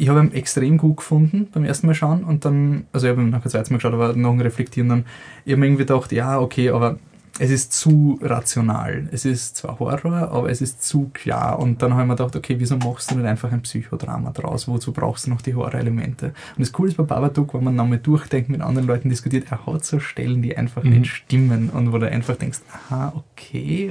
ich habe ihn extrem gut gefunden beim ersten Mal schauen und dann, also ich habe ihn nach dem zweiten Mal geschaut, aber noch ein Reflektieren dann, ich habe mir irgendwie gedacht, ja, okay, aber es ist zu rational. Es ist zwar Horror, aber es ist zu klar. Und dann habe ich mir gedacht, okay, wieso machst du nicht einfach ein Psychodrama draus? Wozu brauchst du noch die Horror-Elemente? Und das Coole ist bei Babadook, wenn man nochmal durchdenkt, mit anderen Leuten diskutiert, er hat so Stellen, die einfach mhm. nicht stimmen und wo du einfach denkst, aha, okay.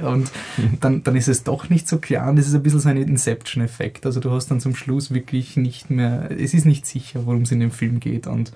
Und dann, dann ist es doch nicht so klar und es ist ein bisschen so ein Inception-Effekt. Also du hast dann zum Schluss wirklich nicht mehr, es ist nicht sicher, worum es in dem Film geht. Und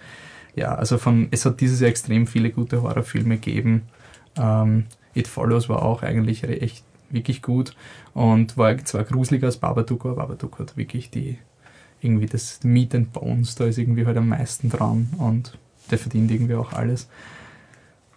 ja, also von, es hat dieses Jahr extrem viele gute Horrorfilme gegeben. Ähm, It Follows war auch eigentlich echt wirklich gut und war zwar gruseliger als Babadook, aber Babadook hat wirklich die irgendwie das Meat and Bones, da ist irgendwie halt am meisten dran und der verdient irgendwie auch alles.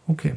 Okay.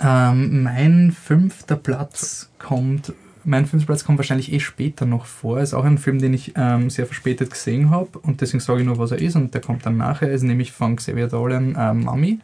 Ähm, mein fünfter Platz kommt, mein fünfter Platz kommt wahrscheinlich eh später noch vor. Ist auch ein Film, den ich ähm, sehr verspätet gesehen habe und deswegen sage ich nur, was er ist und der kommt dann nachher. Ist nämlich von Xavier Dolan äh, Mummy.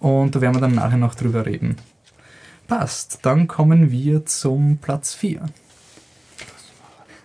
Und da werden wir dann nachher noch drüber reden. Passt, dann kommen wir zum Platz 4.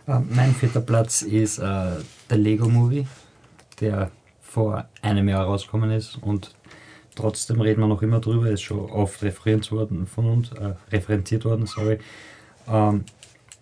Uh, äh, mein vierter Platz ist uh, der Lego Movie, der vor einem Jahr rausgekommen ist und trotzdem reden wir noch immer drüber, ist schon oft referiert worden von uns, äh, referenziert worden, sorry. Ähm,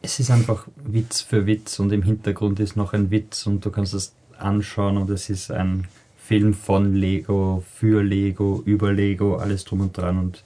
es ist einfach Witz für Witz und im Hintergrund ist noch ein Witz und du kannst es anschauen und es ist ein Film von Lego, für Lego, über Lego, alles drum und dran. Und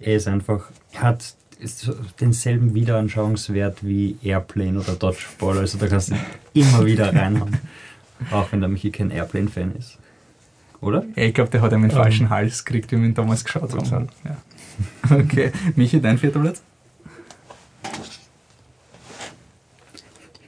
er ist einfach, hat ist denselben Wiederanschauungswert wie Airplane oder Dodgeball. Also da kannst du immer wieder reinhauen. Auch wenn der Michi kein Airplane-Fan ist. Oder? Ja, ich glaube, der hat einen um. falschen Hals gekriegt, wie wir ihn damals geschaut haben. Ja. Okay. Michi, dein vierter Platz?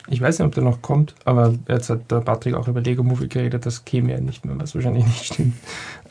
Ich weiß nicht, ob der noch kommt, aber jetzt hat der Patrick auch über Lego Movie geredet, das käme ja nicht mehr, was wahrscheinlich nicht stimmt.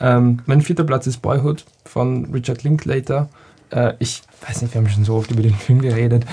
Ähm, mein vierter Platz ist Boyhood von Richard Linklater. Äh, ich weiß nicht, wir haben schon so oft über den Film geredet.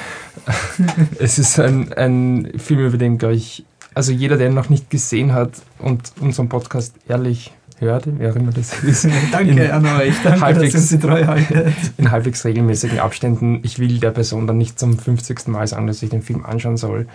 es ist ein, ein Film, über den, glaube ich, also jeder, der ihn noch nicht gesehen hat und unseren Podcast ehrlich hört, wer auch immer das ist. danke an euch, danke, halbwegs, dass Sie treu haltet. In halbwegs regelmäßigen Abständen. Ich will der Person dann nicht zum 50. Mal sagen, dass ich den Film anschauen soll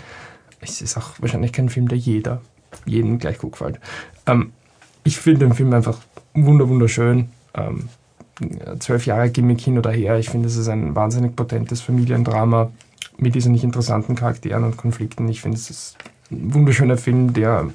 es ist auch wahrscheinlich kein Film, der jeder, jeden gleich gut gefällt. Ähm, ich finde den Film einfach wunderschön. Ähm, zwölf Jahre Gimmick hin oder her. Ich finde, es ist ein wahnsinnig potentes Familiendrama mit diesen nicht interessanten Charakteren und Konflikten. Ich finde, es ist ein wunderschöner Film, der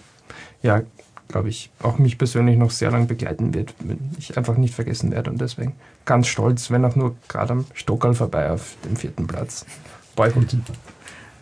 ja glaube ich, auch mich persönlich noch sehr lange begleiten wird, wenn ich einfach nicht vergessen werde. Und deswegen ganz stolz, wenn auch nur gerade am Stockerl vorbei auf dem vierten Platz. Boyhood.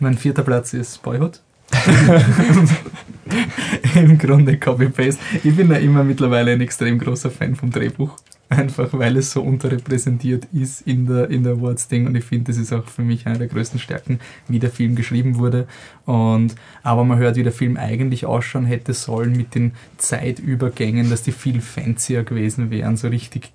Mein vierter Platz ist Boyhood. Im Grunde Copy-Paste. Ich bin ja immer mittlerweile ein extrem großer Fan vom Drehbuch einfach weil es so unterrepräsentiert ist in der, in der Awards-Ding und ich finde, das ist auch für mich eine der größten Stärken, wie der Film geschrieben wurde. Und, aber man hört, wie der Film eigentlich ausschauen hätte sollen mit den Zeitübergängen, dass die viel fancier gewesen wären, so richtig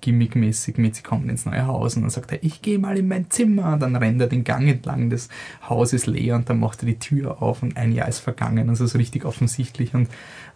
gimmickmäßig mit, sie kommen ins neue Haus und dann sagt er, ich gehe mal in mein Zimmer, dann rennt er den Gang entlang, das Haus ist leer und dann macht er die Tür auf und ein Jahr ist vergangen, also so richtig offensichtlich. Und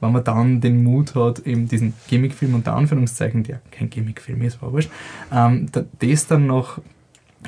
wenn man dann den Mut hat, eben diesen Gimmickfilm unter Anführungszeichen, der kein Gimmickfilm ist, war wurscht, ähm, das dann noch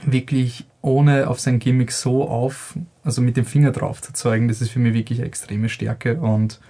wirklich ohne auf sein Gimmick so auf, also mit dem Finger drauf zu zeigen, das ist für mich wirklich eine extreme Stärke und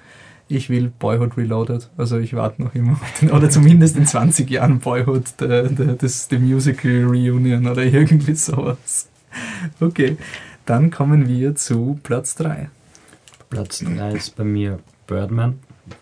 ich will Boyhood Reloaded, also ich warte noch immer oder zumindest in 20 Jahren Boyhood, the, the, das, the Musical Reunion oder irgendwie sowas. Okay, dann kommen wir zu Platz 3. Platz 3 ist bei mir Birdman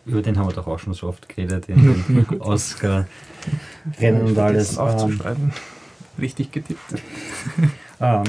über den haben wir doch auch schon so oft geredet, in den Oscar-Rennen und alles. Aufzuschreiben. Ähm, Richtig getippt. ähm,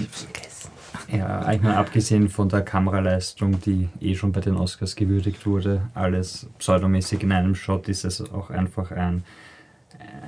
ja, eigentlich mal abgesehen von der Kameraleistung, die eh schon bei den Oscars gewürdigt wurde, alles pseudomäßig in einem Shot, ist es auch einfach ein,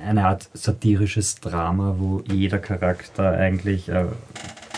eine Art satirisches Drama, wo jeder Charakter eigentlich äh,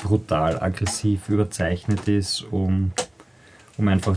brutal aggressiv überzeichnet ist, um, um einfach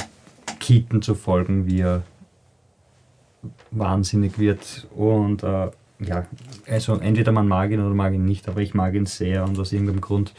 Keaton zu folgen, wie er wahnsinnig wird. Und äh, ja, also entweder man mag ihn oder mag ihn nicht, aber ich mag ihn sehr und aus irgendeinem Grund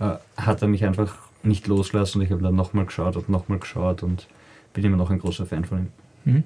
äh, hat er mich einfach nicht loslassen und ich habe dann nochmal geschaut und nochmal geschaut und bin immer noch ein großer Fan von ihm. Mhm.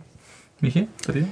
Michi, bei dir?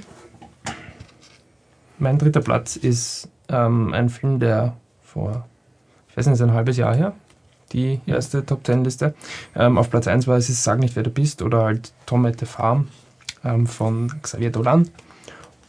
Mein dritter Platz ist ähm, ein Film, der vor, ich weiß nicht, ein halbes Jahr her, die erste Top Ten Liste. Ähm, auf Platz 1 war es ist Sag nicht, wer du bist oder halt Tom at the Farm ähm, von Xavier Dolan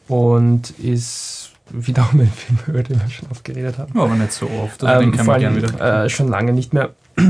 und ist wiederum ein Film, über den wir schon oft geredet haben. Aber nicht so oft, also ähm, den kann man gerne wieder. Äh, schon lange nicht mehr.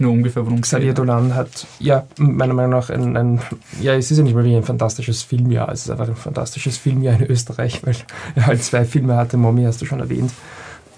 Nur ungefähr, worum Xavier Dolan hat, ja, meiner Meinung nach ein, ein, ja, es ist ja nicht mal wie ein fantastisches Filmjahr, es ist einfach ein fantastisches Filmjahr in Österreich, weil er halt zwei Filme hatte, Mommy hast du schon erwähnt,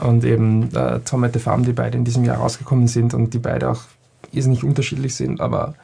und eben äh, Tom at the Farm, die beide in diesem Jahr rausgekommen sind und die beide auch irrsinnig unterschiedlich sind, aber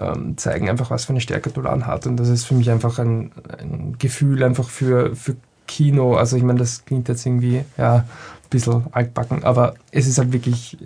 ähm, zeigen einfach, was für eine Stärke Dolan hat. Und das ist für mich einfach ein, ein Gefühl einfach für, für Kino. Also ich meine, das klingt jetzt irgendwie ja, ein bisschen altbacken, aber es ist halt wirklich,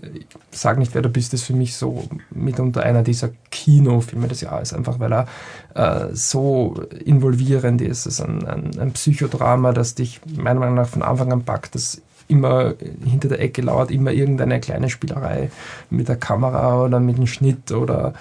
sag nicht, wer du bist, ist für mich so mitunter einer dieser Kinofilme des Jahres, einfach weil er äh, so involvierend ist. Es ist ein, ein, ein Psychodrama, das dich meiner Meinung nach von Anfang an packt, das immer hinter der Ecke lauert, immer irgendeine kleine Spielerei mit der Kamera oder mit dem Schnitt oder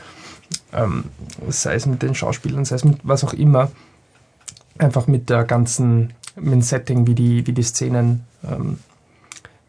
ähm, sei es mit den Schauspielern, sei es mit was auch immer, einfach mit der ganzen, mit dem Setting, wie die, wie die Szenen ähm,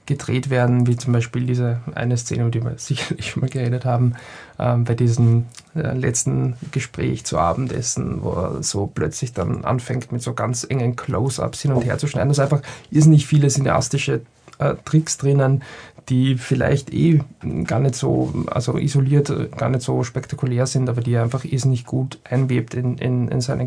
gedreht werden, wie zum Beispiel diese eine Szene, über die wir sicherlich schon mal geredet haben, ähm, bei diesem äh, letzten Gespräch zu Abendessen, wo er so plötzlich dann anfängt mit so ganz engen Close-ups hin und her zu schneiden. Da ist einfach irrsinnig viele cineastische äh, Tricks drinnen, die vielleicht eh gar nicht so, also isoliert, gar nicht so spektakulär sind, aber die er einfach irrsinnig gut einwebt in, in, in seine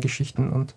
Geschichten. Und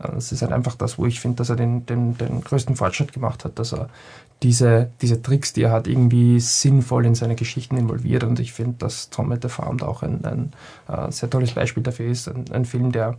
äh, es ist halt einfach das, wo ich finde, dass er den, den, den größten Fortschritt gemacht hat, dass er diese, diese Tricks, die er hat, irgendwie sinnvoll in seine Geschichten involviert. Und ich finde, dass Tom at the Farm auch ein, ein, ein äh, sehr tolles Beispiel dafür ist. Ein, ein, Film, der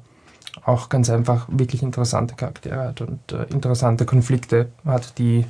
auch ganz einfach wirklich interessante Charaktere hat und äh, interessante Konflikte hat, die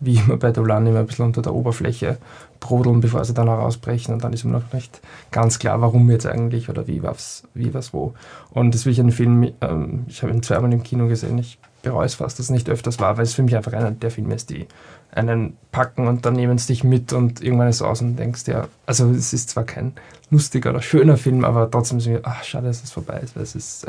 wie immer bei Dolan immer ein bisschen unter der Oberfläche brodeln, bevor sie dann herausbrechen und dann ist immer noch nicht ganz klar, warum jetzt eigentlich oder wie was, wie was wo. Und das ist wirklich ein Film, ähm, ich habe ihn zweimal im Kino gesehen, ich bereue es fast, dass es nicht öfters war, weil es für mich einfach einer der Filme ist, die einen packen und dann nehmen sie dich mit und irgendwann ist es aus und denkst, ja, also es ist zwar kein lustiger oder schöner Film, aber trotzdem ist es ach, schade, dass es vorbei ist, weil es ist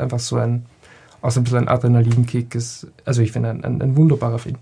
einfach so ein, so ein bisschen ein Adrenalinkick, ist, also ich finde ein, ein, ein wunderbarer Film.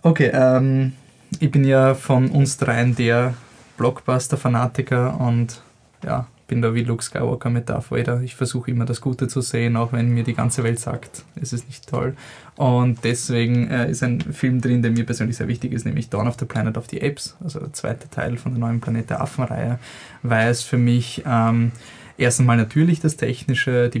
Okay, ähm, ich bin ja von uns dreien der Blockbuster-Fanatiker und ja, bin da wie Luke Skywalker mit Darth Vader. Ich versuche immer das Gute zu sehen, auch wenn mir die ganze Welt sagt, es ist nicht toll. Und deswegen äh, ist ein Film drin, der mir persönlich sehr wichtig ist, nämlich Dawn of the Planet of the Apes, also der zweite Teil von der neuen Planet der Affen-Reihe, weil es für mich ähm, erstens mal natürlich das Technische, die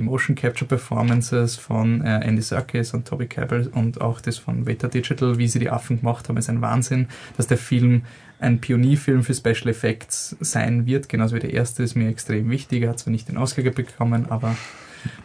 Motion Capture Performances von äh, Andy Serkis und Toby Cabell und auch das von Veta Digital, wie sie die Affen gemacht haben, ist ein Wahnsinn, dass der Film ein Pionierfilm für Special Effects sein wird. Genauso wie der erste ist mir extrem wichtig. Er hat zwar nicht den Oscar bekommen, aber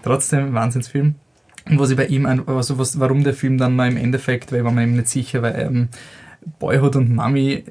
trotzdem ein Wahnsinnsfilm. Und was ich bei ihm, also was, warum der Film dann mal im Endeffekt, weil ich war mir eben nicht sicher, weil ähm, Boyhood und Mummy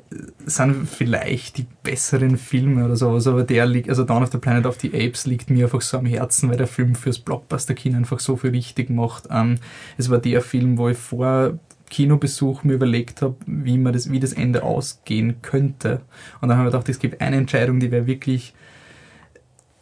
sind vielleicht die besseren Filme oder sowas, aber der liegt, also Dawn of the Planet of the Apes liegt mir einfach so am Herzen, weil der Film fürs Blockbuster-Kino einfach so viel richtig macht. Ähm, es war der Film, wo ich vor Kinobesuch mir überlegt habe, wie, man das, wie das Ende ausgehen könnte. Und dann habe ich gedacht, es gibt eine Entscheidung, die wäre wirklich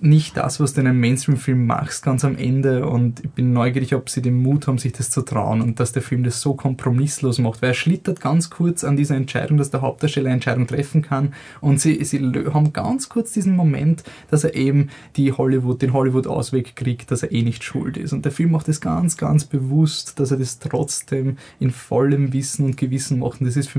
nicht das, was du in einem Mainstream-Film machst, ganz am Ende. Und ich bin neugierig, ob sie den Mut haben, sich das zu trauen und dass der Film das so kompromisslos macht. Weil er schlittert ganz kurz an dieser Entscheidung, dass der Hauptdarsteller eine Entscheidung treffen kann. Und sie, sie haben ganz kurz diesen Moment, dass er eben die Hollywood, den Hollywood-Ausweg kriegt, dass er eh nicht schuld ist. Und der Film macht das ganz, ganz bewusst, dass er das trotzdem in vollem Wissen und Gewissen macht. Und das ist für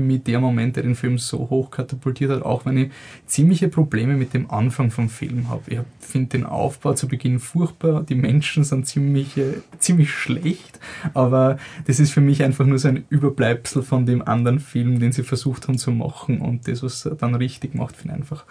mich der Moment, der den Film so hoch katapultiert hat, auch wenn ich ziemliche Probleme mit dem Anfang vom Film habe. Ich habe finde den Aufbau zu Beginn furchtbar. Die Menschen sind ziemlich, äh, ziemlich schlecht, aber das ist für mich einfach nur so ein Überbleibsel von dem anderen Film, den sie versucht haben zu machen. Und das, was er dann richtig macht, finde ich einfach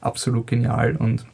absolut genial. Und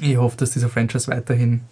ich hoffe, dass dieser Franchise weiterhin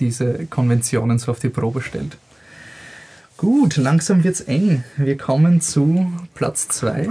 diese Konventionen so auf die Probe stellt. Gut, langsam wird's eng. Wir kommen zu Platz 2.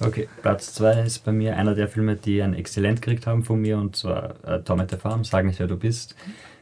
Okay, Platz 2 ist bei mir einer der Filme, die ein Exzellent gekriegt haben von mir, und zwar äh, Tom at the Farm, Sag nicht, wer du bist.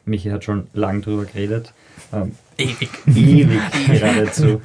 Michi hat schon lange drüber geredet. Ähm, ewig. Ewig geradezu.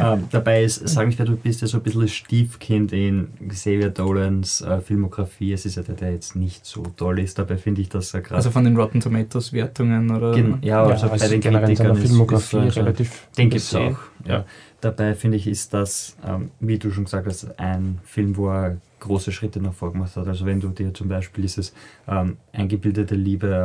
ähm, dabei ist Sag nicht, wer du bist, ja so ein bisschen das Stiefkind in Xavier Dolans äh, Filmografie. Es ist ja der, der jetzt nicht so toll ist. Dabei finde ich, dass er gerade. Also von den Rotten Tomatoes Wertungen oder. Gen ja, also ja, bei den Kritikern ist, Filmografie ist, ist relativ. Den gibt es auch. Ja. Dabei finde ich, ist das, ähm, wie du schon gesagt hast, ein Film, wo er große Schritte nach vorne gemacht hat. Also wenn du dir zum Beispiel dieses ähm, eingebildete Liebe,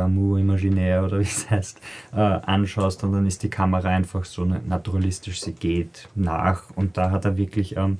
Amour Imaginaire oder wie es heißt, äh, anschaust und dann ist die Kamera einfach so naturalistisch, sie geht nach und da hat er wirklich ähm,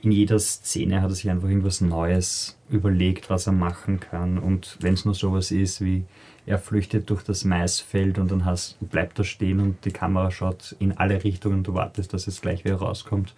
in jeder Szene hat er sich einfach irgendwas Neues überlegt, was er machen kann und wenn es nur sowas ist wie er flüchtet durch das Maisfeld und dann hast, bleibt er stehen und die Kamera schaut in alle Richtungen und du wartest, dass es gleich wieder rauskommt.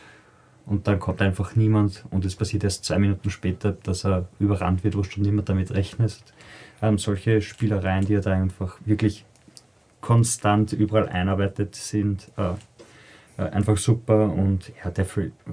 Und dann kommt einfach niemand und es passiert erst zwei Minuten später, dass er überrannt wird, wo nicht mehr damit rechnest. Ähm, solche Spielereien, die er da einfach wirklich konstant überall einarbeitet sind, äh, einfach super und ja, der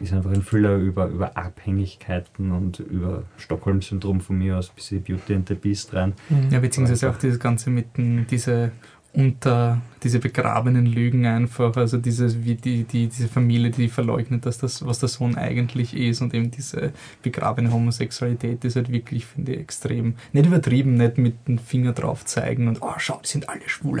ist einfach ein Thriller über, über Abhängigkeiten und über Stockholm-Syndrom von mir aus bis die Beauty and the Beast rein. Mhm. Ja, beziehungsweise auch dieses Ganze mit den, diese unter diese begrabenen Lügen einfach, also dieses, wie die, die, diese Familie, die verleugnet, dass das, was der Sohn eigentlich ist und eben diese begrabene Homosexualität ist halt wirklich, finde ich, extrem, nicht übertrieben, nicht mit dem Finger drauf zeigen und, oh, schau, die sind alle schwul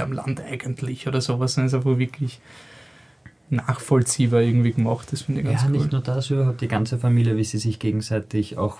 am Land eigentlich oder sowas, sondern es ist einfach wirklich nachvollziehbar irgendwie gemacht. Das finde ich ganz ja, cool. nicht nur das, überhaupt die ganze Familie, wie sie sich gegenseitig auch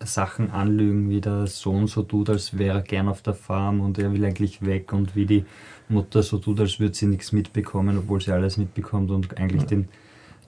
Sachen anlügen, wie der Sohn so tut, als wäre er gern auf der Farm und er will eigentlich weg und wie die Mutter so tut, als würde sie nichts mitbekommen, obwohl sie alles mitbekommt und eigentlich ja. den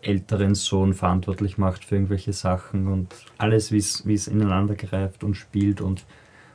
älteren Sohn verantwortlich macht für irgendwelche Sachen und alles, wie es ineinander greift und spielt und,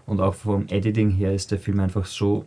und auch vom Editing her ist der Film einfach so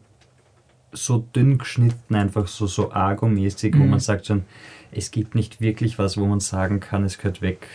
so dünn geschnitten, einfach so, so argomäßig, mhm. wo man sagt schon, es gibt nicht wirklich was, wo man sagen kann, es gehört weg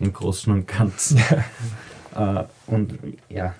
im Großen und Ganzen. Ja. äh, und ja,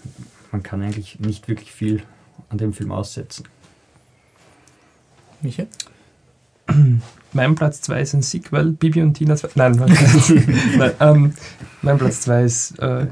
man kann eigentlich nicht wirklich viel an dem Film aussetzen. Michael? Mein Platz 2 ist ein Sequel, Bibi und Tina 2. Nein, Nein ähm, mein Platz 2 ist, äh,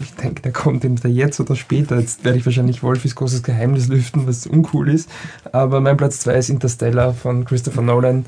ich denke, der kommt entweder jetzt oder später. Jetzt werde ich wahrscheinlich Wolfis großes Geheimnis lüften, was uncool ist. Aber mein Platz 2 ist Interstellar von Christopher Nolan.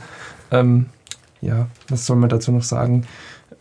Ähm, ja, was soll man dazu noch sagen?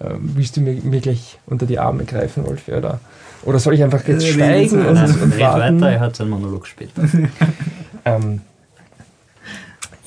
Ähm, willst du mir, mir, gleich unter die Arme greifen, Wolfi? Oder, oder soll ich einfach jetzt äh, schweigen und, und warten? weiter, er hat seinen Monolog später. ähm,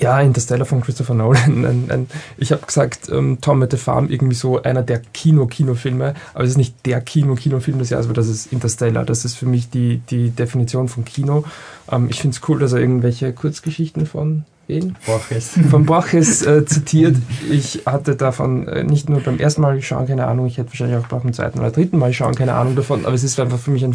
ja, Interstellar von Christopher Nolan. Ein, ein, ich habe gesagt, ähm, Tom at the Farm irgendwie so einer der Kino-Kinofilme, aber es ist nicht der Kino-Kinofilm des Jahres, aber das ist Interstellar. Das ist für mich die, die Definition von Kino. Ähm, ich finde es cool, dass er irgendwelche Kurzgeschichten von wen? Borges. Von Borges äh, zitiert. Ich hatte davon äh, nicht nur beim ersten Mal schauen keine Ahnung, ich hätte wahrscheinlich auch beim zweiten oder dritten Mal schauen keine Ahnung davon, aber es ist einfach für mich ein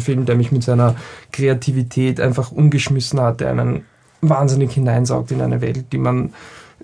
Film, der mich mit seiner Kreativität einfach umgeschmissen hat, der einen wahnsinnig hineinsaugt in eine Welt, die man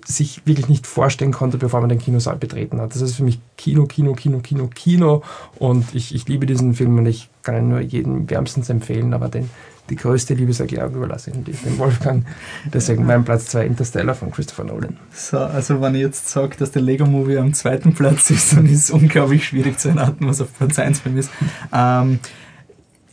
sich wirklich nicht vorstellen konnte, bevor man den Kinosaal betreten hat. Das ist für mich Kino, Kino, Kino, Kino, Kino und ich, ich liebe diesen Film und ich kann ihn nur jedem wärmstens empfehlen, aber den, die größte Liebeserklärung überlasse ich dem Wolfgang. Deswegen mein Platz 2 Interstellar von Christopher Nolan. So, also wenn ich jetzt sage, dass der Lego Movie am zweiten Platz ist, dann ist es unglaublich schwierig zu erraten, was auf Platz 1 bei mir ist. Ähm,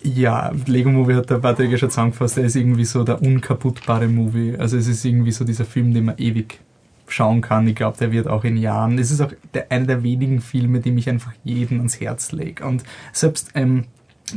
ja, Lego Movie hat der Patrick ja schon zusammengefasst, er ist irgendwie so der unkaputtbare Movie. Also es ist irgendwie so dieser Film, den man ewig schauen kann. Ich glaube, der wird auch in Jahren. Es ist auch der, einer der wenigen Filme, die mich einfach jeden ans Herz legt. Und selbst ähm,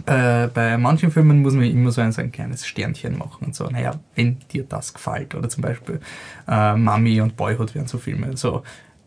äh, bei manchen Filmen muss man immer so ein, so ein kleines Sternchen machen und so, naja, wenn dir das gefällt. Oder zum Beispiel äh, Mami und Boyhood wären so Filme. So,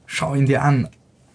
schau ihn dir an.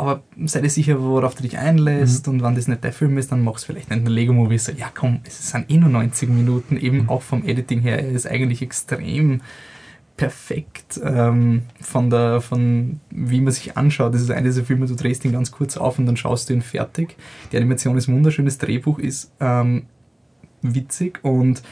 Aber sei dir sicher, worauf du dich einlässt mhm. und wenn das nicht der Film ist, dann machst du vielleicht nicht einen Lego-Movie. So, ja komm, es sind eh nur 90 Minuten, eben mhm. auch vom Editing her, er ist eigentlich extrem perfekt ähm, von der, von wie man sich anschaut. Das ist einer dieser Filme, du drehst ihn ganz kurz auf und dann schaust du ihn fertig. Die Animation ist wunderschön, das Drehbuch ist ähm, witzig und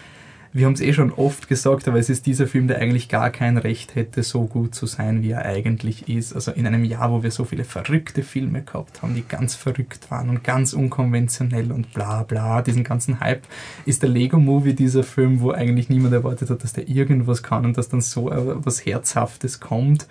wir haben es eh schon oft gesagt, aber es ist dieser Film, der eigentlich gar kein Recht hätte, so gut zu sein, wie er eigentlich ist. Also in einem Jahr, wo wir so viele verrückte Filme gehabt haben, die ganz verrückt waren und ganz unkonventionell und bla bla, diesen ganzen Hype, ist der Lego-Movie dieser Film, wo eigentlich niemand erwartet hat, dass der irgendwas kann und dass dann so was Herzhaftes kommt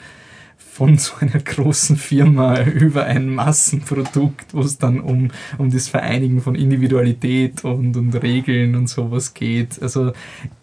von so einer großen Firma über ein Massenprodukt, wo es dann um, um das Vereinigen von Individualität und, und Regeln und sowas geht. Also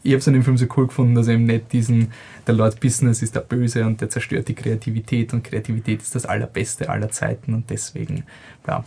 ich habe es an dem Film so cool gefunden, dass eben nicht diesen, der Lord Business ist der Böse und der zerstört die Kreativität und Kreativität ist das Allerbeste aller Zeiten und deswegen, ja,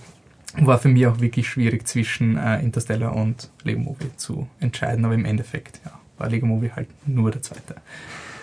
war für mich auch wirklich schwierig zwischen äh, Interstellar und Lego Movie zu entscheiden, aber im Endeffekt, ja, war Lego Movie halt nur der zweite.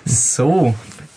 So,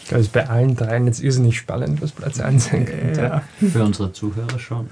ich glaube, es ist bei allen dreien jetzt irrsinnig spannend, was Platz 1 sein könnte. Ja. Für unsere Zuhörer schon.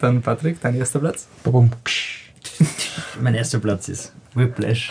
Dann Patrick, dein erster Platz? mein erster Platz ist Whiplash.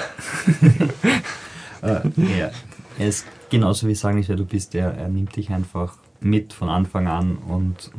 äh, ja, er ist genauso wie Sagen nicht, wer du bist. Er, er nimmt dich einfach mit von Anfang an und,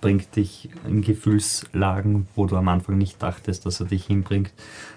bringt dich in Gefühlslagen, wo du am Anfang nicht dachtest, dass er dich hinbringt.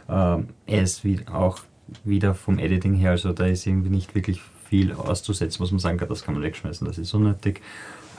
Ähm, er ist wie, auch wieder vom Editing her, also da ist irgendwie nicht wirklich viel auszusetzen, was man sagen das kann man wegschmeißen, das ist unnötig.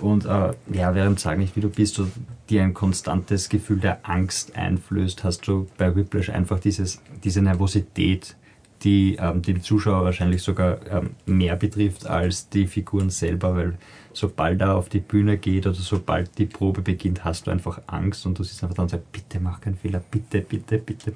Und äh, ja, während Sag nicht, wie du bist, du dir ein konstantes Gefühl der Angst einflößt, hast du bei Whiplash einfach dieses, diese Nervosität, die ähm, den Zuschauer wahrscheinlich sogar ähm, mehr betrifft als die Figuren selber, weil sobald er auf die Bühne geht oder sobald die Probe beginnt, hast du einfach Angst und du siehst einfach dann und sagst, bitte mach keinen Fehler, bitte, bitte, bitte,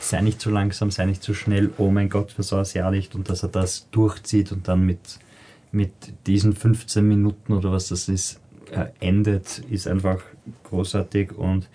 sei nicht zu langsam, sei nicht zu schnell, oh mein Gott, versau es ja nicht und dass er das durchzieht und dann mit, mit diesen 15 Minuten oder was das ist, äh, endet, ist einfach großartig und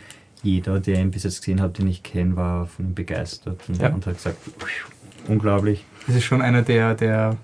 jeder, der ihn bis jetzt gesehen hat, den ich kenne, war von ihm begeistert und, ja. und hat gesagt, unglaublich. Es ist schon einer der, der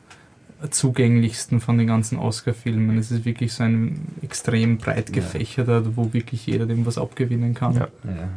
zugänglichsten von den ganzen Oscar-Filmen. Es ist wirklich so ein extrem breit gefächerter, ja. wo wirklich jeder dem was abgewinnen kann. Ja. ja.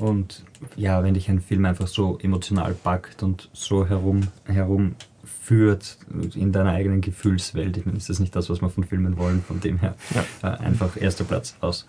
Und ja, wenn dich ein Film einfach so emotional packt und so herum, herumführt in deiner eigenen Gefühlswelt, ich meine, ist das nicht das, was wir von Filmen wollen, von dem her ja. äh, einfach erster Platz aus.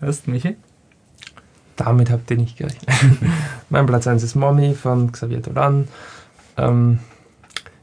Was, Michi? Damit habt ihr nicht gerechnet. mein Platz 1 ist Mommy von Xavier Dolan. Ähm,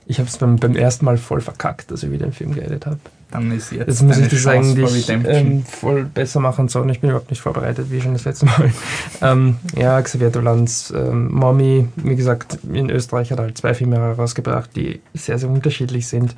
ich habe es beim, beim ersten Mal voll verkackt, dass ich wieder den Film geredet habe. Dann ist jetzt, jetzt muss ich das Chance eigentlich ähm, voll besser machen sollen. Ich bin überhaupt nicht vorbereitet, wie schon das letzte Mal. ähm, ja, Xavier Dolans ähm, Mommy, wie gesagt, in Österreich hat er halt zwei Filme herausgebracht, die sehr, sehr unterschiedlich sind.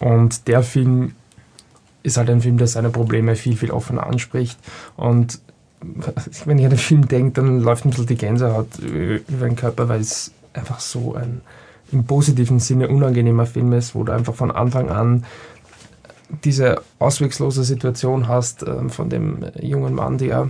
Und der Film ist halt ein Film, der seine Probleme viel, viel offener anspricht. Und wenn ich an den Film denke, dann läuft ein bisschen die Gänsehaut über den Körper, weil es einfach so ein im positiven Sinne unangenehmer Film ist, wo du einfach von Anfang an diese auswegslose Situation hast äh, von dem jungen Mann, der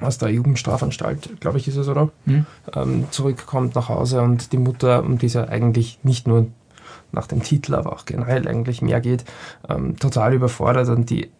aus der Jugendstrafanstalt, glaube ich, ist es, oder? Mhm. Ähm, zurückkommt nach Hause und die Mutter, um die es ja eigentlich nicht nur nach dem Titel, aber auch generell eigentlich mehr geht, ähm, total überfordert und die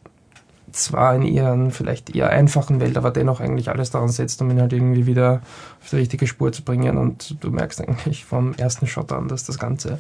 zwar in ihren vielleicht eher einfachen Welt, aber dennoch eigentlich alles daran setzt, um ihn halt irgendwie wieder auf die richtige Spur zu bringen. Und du merkst eigentlich vom ersten Shot an, dass das Ganze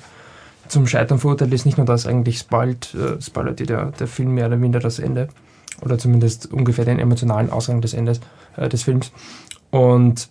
zum Scheitern verurteilt ist nicht nur das, eigentlich spoilt, äh, spoilert der, der Film mehr oder minder das Ende. Oder zumindest ungefähr den emotionalen Ausgang des Endes äh, des Films. Und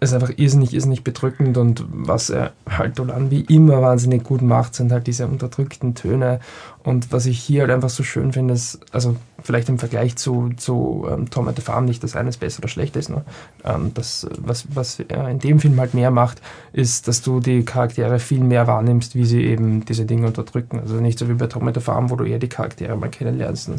es ist einfach irrsinnig, irrsinnig bedrückend und was er halt Dolan wie immer wahnsinnig gut macht, sind halt diese unterdrückten Töne und was ich hier halt einfach so schön finde, ist, also vielleicht im Vergleich zu, zu ähm, Tom at the Farm nicht, dass eines besser oder schlechter ist, nur ähm, das, was, was er in dem Film halt mehr macht, ist, dass du die Charaktere viel mehr wahrnimmst, wie sie eben diese Dinge unterdrücken. Also nicht so wie bei Tom at the Farm, wo du eher die Charaktere mal kennenlernst und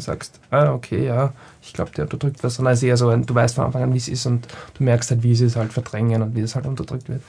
sagst, ah, okay, ja, ich glaube, der unterdrückt was, sondern es ist eher so, du weißt von Anfang an, wie es ist und du merkst halt, wie sie es halt verdrängen und wie es halt unterdrückt wird.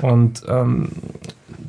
Und ähm,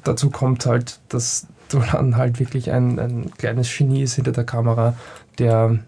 dazu kommt halt, dass Dolan halt wirklich ein, ein kleines Genie ist hinter der Kamera, der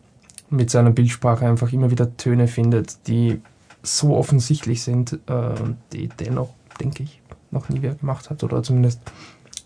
mit seiner Bildsprache einfach immer wieder Töne findet, die so offensichtlich sind, äh, die dennoch, denke ich, noch nie wer gemacht hat oder zumindest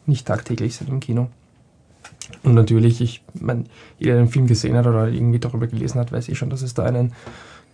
nicht tagtäglich sind im Kino. Und natürlich, ich meine, jeder, der den Film gesehen hat oder irgendwie darüber gelesen hat, weiß eh schon, dass es da einen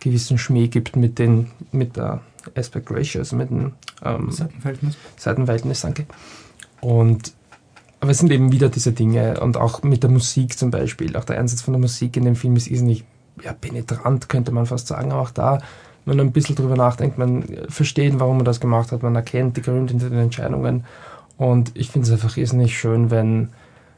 gewissen Schmäh gibt mit, den, mit der Aspect Ratio, also mit dem ähm, Seitenverhältnis. Seitenverhältnis, danke. Und aber es sind eben wieder diese Dinge und auch mit der Musik zum Beispiel. Auch der Einsatz von der Musik in dem Film ist nicht ja, penetrant, könnte man fast sagen. Aber auch da, wenn man ein bisschen drüber nachdenkt, man versteht, warum man das gemacht hat, man erkennt die Gründe hinter den Entscheidungen. Und ich finde es einfach irrsinnig schön, wenn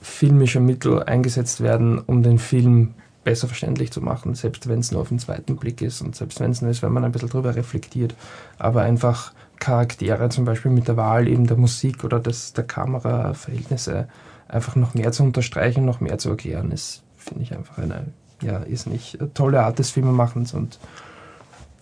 filmische Mittel eingesetzt werden, um den Film besser verständlich zu machen, selbst wenn es nur auf den zweiten Blick ist und selbst wenn es nur ist, wenn man ein bisschen drüber reflektiert. Aber einfach Charaktere, zum Beispiel mit der Wahl eben der Musik oder des, der Kameraverhältnisse, einfach noch mehr zu unterstreichen, noch mehr zu erklären, ist, finde ich, einfach eine, ja, ist nicht tolle Art des Filmemachens und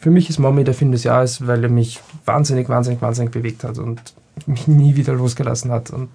für mich ist Mommy der Film des Jahres, weil er mich wahnsinnig, wahnsinnig, wahnsinnig bewegt hat und mich nie wieder losgelassen hat und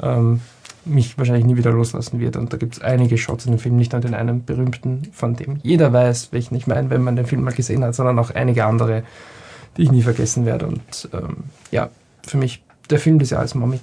ähm, mich wahrscheinlich nie wieder loslassen wird. Und da gibt es einige Shots in dem Film, nicht nur den einen berühmten, von dem jeder weiß, welchen ich meine, wenn man den Film mal gesehen hat, sondern auch einige andere, die ich nie vergessen werde. Und ähm, ja, für mich der Film des Jahres Mami.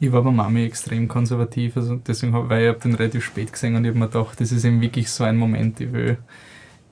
Ich war bei Mami extrem konservativ, also deswegen, weil ich den relativ spät gesehen und ich habe mir gedacht, das ist eben wirklich so ein Moment, ich will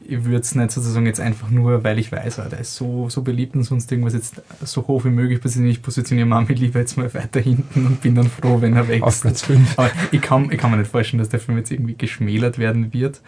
ich würde es nicht sozusagen jetzt einfach nur, weil ich weiß, ah, der ist so, so beliebt und sonst irgendwas jetzt so hoch wie möglich positionieren. Ich positioniere Mami lieber jetzt mal weiter hinten und bin dann froh, wenn er weg ist. Auf Platz 5. Aber ich kann, ich kann mir nicht vorstellen, dass der Film jetzt irgendwie geschmälert werden wird.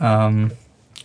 Ähm,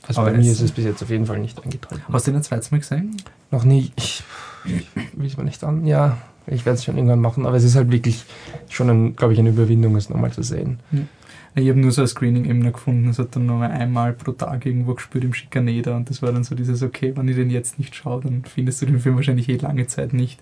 also bei mir ist es bis jetzt auf jeden Fall nicht eingetreten. Hast du den ein zweites Mal gesehen? Noch nie. Ich, ich will es mir nicht an. Ja, ich werde es schon irgendwann machen, aber es ist halt wirklich schon, glaube ich, eine Überwindung, es nochmal zu sehen. Hm. Ich habe nur so ein Screening eben noch gefunden, es hat dann noch einmal pro Tag irgendwo gespielt im Schikaneder und das war dann so dieses, okay, wenn ich den jetzt nicht schaue, dann findest du den Film wahrscheinlich eh lange Zeit nicht.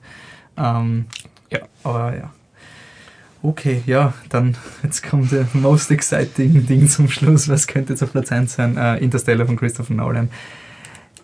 Ähm, ja, aber ja. Okay, ja, dann jetzt kommt der most exciting Ding zum Schluss. Was könnte jetzt auf Platz 1 sein? Äh, Interstellar von Christopher Nolan.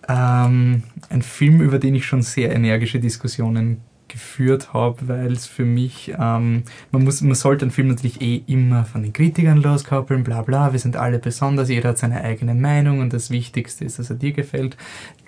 Ähm, ein Film, über den ich schon sehr energische Diskussionen geführt habe, weil es für mich, ähm, man, muss, man sollte einen Film natürlich eh immer von den Kritikern loskoppeln, bla bla, wir sind alle besonders, jeder hat seine eigene Meinung und das Wichtigste ist, dass er dir gefällt.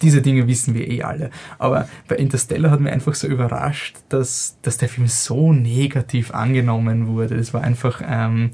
Diese Dinge wissen wir eh alle. Aber bei Interstellar hat mich einfach so überrascht, dass, dass der Film so negativ angenommen wurde. Es war einfach, ähm,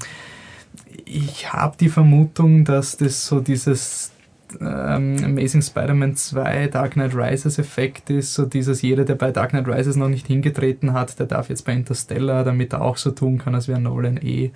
ich habe die Vermutung, dass das so dieses ähm, Amazing Spider-Man 2 Dark Knight Rises Effekt ist, so dieses jeder, der bei Dark Knight Rises noch nicht hingetreten hat, der darf jetzt bei Interstellar, damit er auch so tun kann, als wäre Nolan eh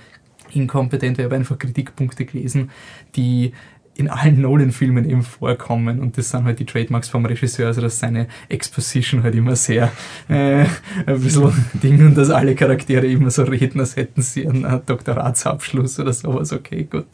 inkompetent. Wir haben einfach Kritikpunkte gelesen, die in allen Nolan-Filmen eben vorkommen und das sind halt die Trademarks vom Regisseur, also dass seine Exposition halt immer sehr äh, ein bisschen Ding und dass alle Charaktere immer so reden, als hätten sie einen Doktoratsabschluss oder sowas. Okay, gut,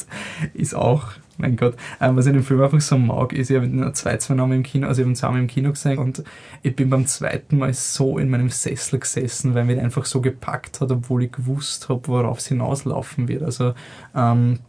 ist auch mein Gott. Ähm, was ich dem Film einfach so mag, ist, ich habe ihn zwei, zwei Mal im Kino, also ich habe ihn im Kino gesehen und ich bin beim zweiten Mal so in meinem Sessel gesessen, weil mich einfach so gepackt hat, obwohl ich gewusst habe, worauf es hinauslaufen wird. Also ähm,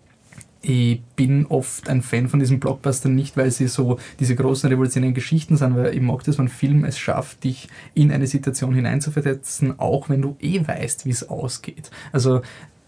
ich bin oft ein Fan von diesen Blockbustern nicht, weil sie so diese großen revolutionären Geschichten sind, weil ich mag das, wenn ein Film es schafft, dich in eine Situation hineinzuversetzen, auch wenn du eh weißt, wie es ausgeht. Also,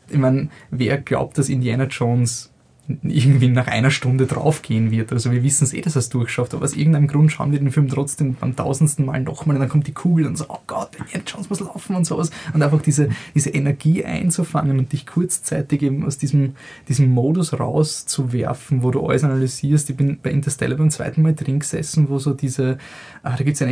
ich meine, wer glaubt, dass Indiana Jones irgendwie nach einer Stunde draufgehen wird. Also wir wissen es eh, dass er es durchschafft, aber aus irgendeinem Grund schauen wir den Film trotzdem beim tausendsten Mal nochmal und dann kommt die Kugel und so, oh Gott, Indiana Jones muss laufen und sowas. Und einfach diese, diese Energie einzufangen und dich kurzzeitig eben aus diesem, diesem Modus rauszuwerfen, wo du alles analysierst. Ich bin bei Interstellar beim zweiten Mal drin gesessen, wo so diese, ah, da gibt es eine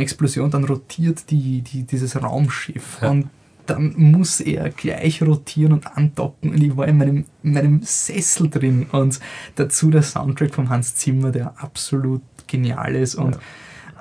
Explosion, dann rotiert die, die, dieses Raumschiff. Ja. Und dann muss er gleich rotieren und andocken und ich war in meinem, in meinem Sessel drin und dazu der Soundtrack von Hans Zimmer, der absolut genial ist und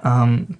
ja. ähm,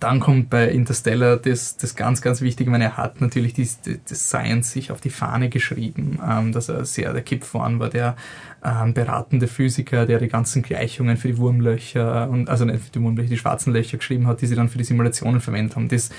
dann kommt bei Interstellar das, das ganz, ganz Wichtige, ich meine, er hat natürlich die, das Science sich auf die Fahne geschrieben, ähm, dass er sehr der Kipfhorn war, der ähm, beratende Physiker, der die ganzen Gleichungen für die Wurmlöcher und also nicht für die Wurmlöcher, die schwarzen Löcher geschrieben hat, die sie dann für die Simulationen verwendet haben. Das,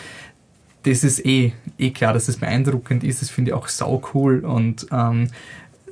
das ist eh, eh klar, dass das beeindruckend ist. Das finde ich auch sau cool und ähm,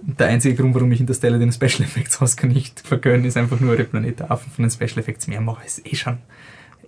der einzige Grund, warum ich Interstellar den Special Effects Oscar nicht vergönne, ist einfach nur, der Planet Affen von den Special Effects mehr mache. Ist eh schon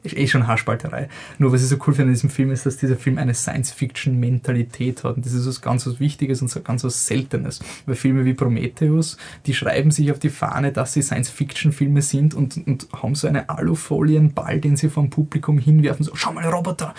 ist eh schon Haarspalterei. Nur was ich so cool finde in diesem Film ist, dass dieser Film eine Science-Fiction-Mentalität hat. Und das ist was ganz was Wichtiges und so ganz was Seltenes. Weil Filme wie Prometheus, die schreiben sich auf die Fahne, dass sie Science-Fiction-Filme sind und, und haben so eine Alufolienball, den sie vom Publikum hinwerfen. So, schau mal Roboter,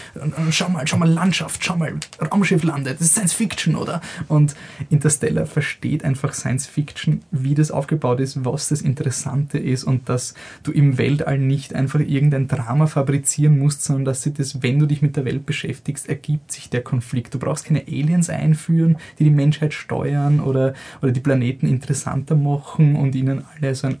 schau mal, schau mal Landschaft, schau mal Raumschiff landet. Das ist Science-Fiction, oder? Und Interstellar versteht einfach Science-Fiction, wie das aufgebaut ist, was das Interessante ist und dass du im Weltall nicht einfach irgendein Drama Drama fabrizieren musst, sondern dass sie das, wenn du dich mit der Welt beschäftigst, ergibt sich der Konflikt. Du brauchst keine Aliens einführen, die die Menschheit steuern oder, oder die Planeten interessanter machen und ihnen alle so ein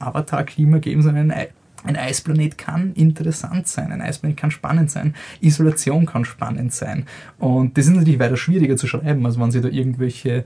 Avatar-Klima geben, sondern ein ein Eisplanet kann interessant sein, ein Eisplanet kann spannend sein, Isolation kann spannend sein. Und das ist natürlich weiter schwieriger zu schreiben, als wenn sie da irgendwelche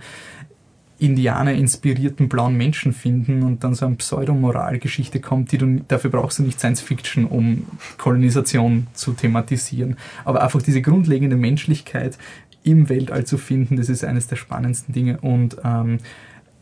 Indianer-inspirierten blauen Menschen finden und dann so eine Pseudomoralgeschichte kommt, die du, dafür brauchst du nicht Science Fiction, um Kolonisation zu thematisieren. Aber einfach diese grundlegende Menschlichkeit im Weltall zu finden, das ist eines der spannendsten Dinge und ähm,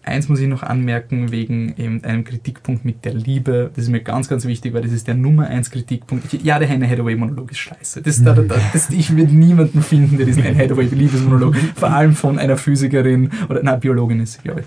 Eins muss ich noch anmerken wegen eben einem Kritikpunkt mit der Liebe. Das ist mir ganz, ganz wichtig, weil das ist der Nummer eins Kritikpunkt. Ich, ja, der Hannah Hathaway-Monolog ist scheiße. Das, da, da, das, ich würde niemanden finden, der diesen Hannah Hathaway-Liebesmonolog, vor allem von einer Physikerin oder, na, Biologin ist sie, glaube ich.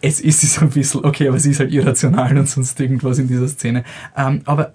Es ist so ein bisschen, okay, aber sie ist halt irrational und sonst irgendwas in dieser Szene. Ähm, aber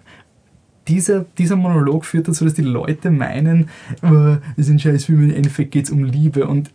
dieser, dieser Monolog führt dazu, dass die Leute meinen, oh, das ist ein Scheißfilm, im Endeffekt geht es um Liebe. Und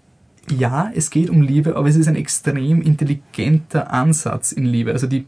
ja, es geht um Liebe, aber es ist ein extrem intelligenter Ansatz in Liebe. Also die,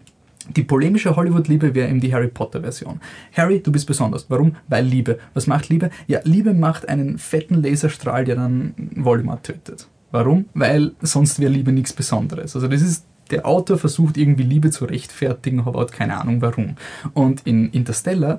die polemische Hollywood-Liebe wäre eben die Harry Potter-Version. Harry, du bist besonders. Warum? Weil Liebe. Was macht Liebe? Ja, Liebe macht einen fetten Laserstrahl, der dann Voldemort tötet. Warum? Weil sonst wäre Liebe nichts Besonderes. Also das ist der Autor versucht irgendwie Liebe zu rechtfertigen, aber hat keine Ahnung warum. Und in Interstellar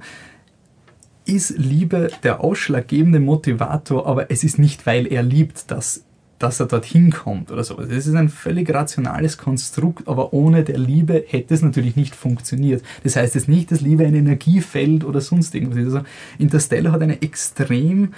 ist Liebe der ausschlaggebende Motivator, aber es ist nicht, weil er liebt, dass dass er dorthin kommt oder sowas. Das ist ein völlig rationales Konstrukt, aber ohne der Liebe hätte es natürlich nicht funktioniert. Das heißt jetzt nicht, dass Liebe ein Energiefeld oder sonst irgendwas ist. Also Interstellar hat eine extrem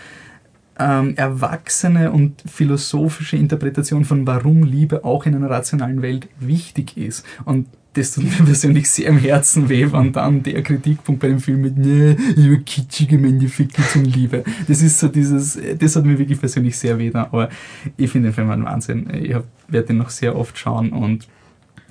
ähm, erwachsene und philosophische Interpretation von warum Liebe auch in einer rationalen Welt wichtig ist. Und das tut mir persönlich sehr im Herzen weh, wenn dann der Kritikpunkt bei dem Film mit, ne, über kitschige im Endeffekt geht's um Liebe. Das ist so dieses, das hat mir wirklich persönlich sehr weh da, aber ich finde den Film ein Wahnsinn. Ich werde den noch sehr oft schauen und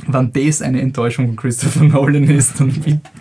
wenn das eine Enttäuschung von Christopher Nolan ist, dann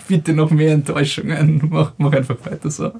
bitte noch mehr Enttäuschungen. Mach, mach einfach weiter so.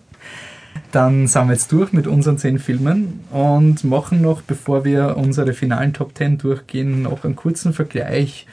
Dann sind wir jetzt durch mit unseren zehn Filmen und machen noch, bevor wir unsere finalen Top 10 durchgehen, noch einen kurzen Vergleich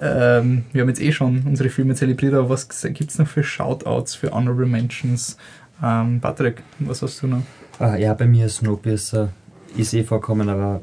ähm, wir haben jetzt eh schon unsere Filme zelebriert, aber was gibt es noch für Shoutouts, für Honorable Mentions? Ähm, Patrick, was hast du noch? Ah, ja, bei mir ist Snowpiercer ist eh vorkommen, aber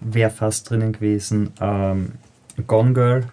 wäre fast drinnen gewesen. Ähm, Gone Girl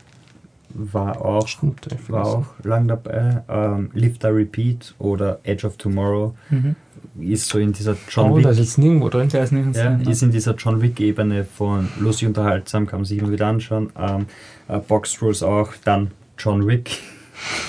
war auch, Stimmt, war auch lang dabei. Ähm, Live the Repeat oder Edge of Tomorrow mhm. ist so in dieser John oh, Wick. Da ist jetzt nirgendwo drin, der ist nirgends ja, drin. Ist in dieser John Wick-Ebene von lustig unterhaltsam, kann man sich immer wieder anschauen. Ähm, äh, Box Rules auch, dann John Wick.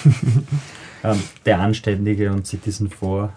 ähm, der Anständige und Citizen 4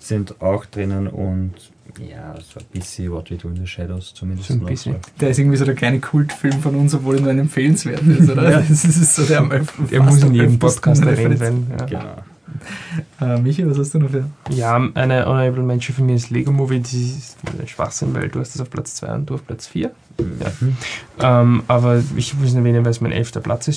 sind auch drinnen und ja, so ein bisschen What We Do in the Shadows zumindest. So ein bisschen. Der ist irgendwie so der kleine Kultfilm von uns, obwohl er nur ein empfehlenswert ist, oder? ja. Das ist so der, der muss in jedem Podcast erwähnt werden. Ja. Genau. Äh, Michi, was hast du noch für? Ja, eine Honorable Mention für mich ist Lego Movie. Das ist ein Schwachsinn, weil du hast das auf Platz 2 und du auf Platz 4. Ja. Ähm, aber ich muss es erwähnen, weil es mein elfter Platz ist.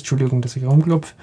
Entschuldigung, dass ich rumklopfe.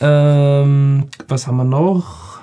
Ähm, was haben wir noch?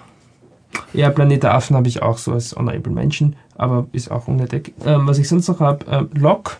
Ja, Planet der Affen habe ich auch so als Honorable Mention, aber ist auch unnötig. Ähm, was ich sonst noch habe, ähm, Lock.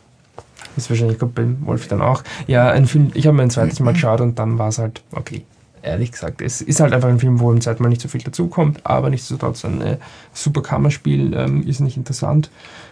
Ist wahrscheinlich beim Wolf dann auch. Ja, ein Film, ich habe mir ein zweites Mal geschaut und dann war es halt okay. Ehrlich gesagt, es ist halt einfach ein Film, wo im Zeitmal nicht so viel dazukommt, aber nichtsdestotrotz ein äh, super Kammerspiel, ähm, ist nicht interessant.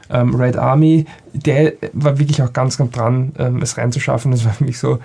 Ähm, Red Army, der war wirklich auch ganz, ganz dran, ähm, es reinzuschaffen. Das war für mich so,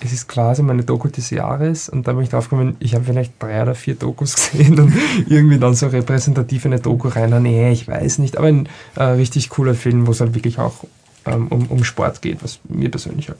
es ist quasi meine Doku des Jahres und da bin ich drauf gekommen, ich habe vielleicht drei oder vier Dokus gesehen und irgendwie dann so repräsentativ eine Doku rein, nee, ich weiß nicht, aber ein äh, richtig cooler Film, wo es halt wirklich auch ähm, um, um Sport geht, was mir persönlich halt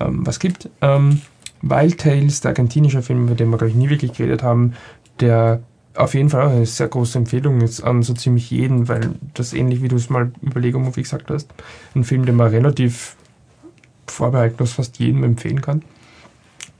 ähm, was gibt. Ähm, Wild Tales, der argentinische Film, über den wir, glaube ich, nie wirklich geredet haben, der auf jeden Fall auch eine sehr große Empfehlung ist an so ziemlich jeden, weil das ähnlich wie du es mal Überlegung Movie gesagt hast, ein Film, den man relativ vorbehaltlos fast jedem empfehlen kann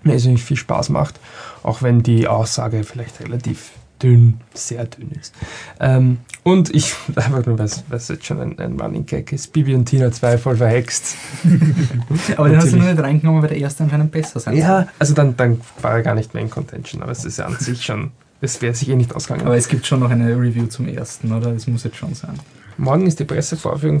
mir irrsinnig viel Spaß macht, auch wenn die Aussage vielleicht relativ dünn, sehr dünn ist. Ähm, und ich, einfach nur, was, was jetzt schon ein, ein Running Gag ist, Bibi und Tina 2 voll verhext. aber den hast du nur nicht reingenommen, weil der erste anscheinend besser sein Ja, also dann, dann war er gar nicht mehr in Contention, aber es ist ja an sich schon, es wäre sich eh nicht ausgegangen. Aber es gibt schon noch eine Review zum ersten, oder? Es muss jetzt schon sein. Morgen ist die Pressevorführung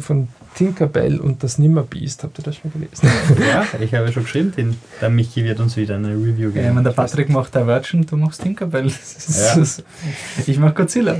von Tinkerbell und das Nimmerbeast. Habt ihr das schon gelesen? ja, ich habe schon geschrieben, den, der Michi wird uns wieder eine Review geben. Ja, meine, der Patrick macht Divergent, du machst Tinkerbell. Ja. ich mach Godzilla.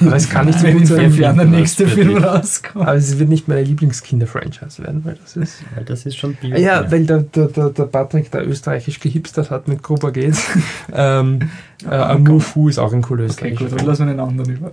Aber es kann nicht wenn in fünf Jahren der nächste Film rauskommt. Aber es wird nicht meine Lieblingskinder-Franchise werden, weil das ist. Weil das ist schon Bio. Ja, ja, weil der, der, der, der Patrick da österreichisch gehipstert hat mit Gruber geht. ähm, äh, Amour Fu ist auch ein cooler Okay, gut, dann lassen wir den anderen über.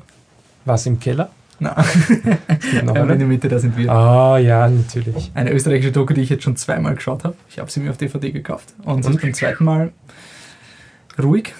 Was im Keller? Nein. der Mitte, da sind wir. Ah, oh, ja, natürlich. Eine österreichische Doku, die ich jetzt schon zweimal geschaut habe. Ich habe sie mir auf DVD gekauft. Und, und? beim zweiten Mal ruhig.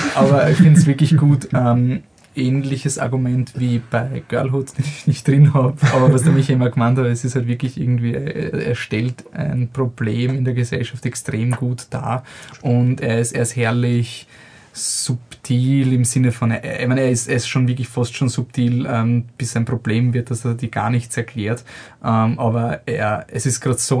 Aber ich finde es wirklich gut. Ähm, ähnliches Argument wie bei Girlhood, den ich nicht drin habe. Aber was der Michael immer gemeint hat, es ist halt wirklich irgendwie, er stellt ein Problem in der Gesellschaft extrem gut dar. Und er ist, er ist herrlich subtil im Sinne von, ich meine, er ist, er ist schon wirklich fast schon subtil, ähm, bis ein Problem wird, dass er die gar nichts erklärt. Ähm, aber er, es ist gerade so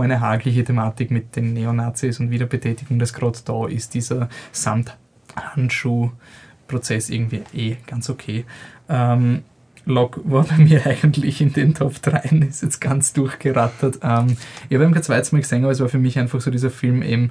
eine hagliche Thematik mit den Neonazis und Wiederbetätigung, dass gerade da ist dieser Samthandschuh-Prozess irgendwie eh ganz okay. Ähm, Log war bei mir eigentlich in den Top 3, ist jetzt ganz durchgerattert. Ähm, ich habe ihn kein zweites Mal gesehen, aber es war für mich einfach so dieser Film eben,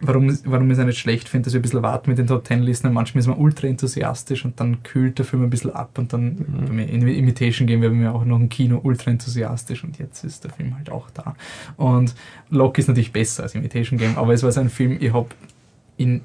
warum, warum ich es nicht schlecht finde, dass wir ein bisschen warten mit den Top Ten Listen. Manchmal ist man ultra enthusiastisch und dann kühlt der Film ein bisschen ab und dann mhm. in Imitation gehen wir mir auch noch im Kino ultra enthusiastisch und jetzt ist der Film halt auch da. Und Lock ist natürlich besser als Imitation Game, aber es war so ein Film, ich habe in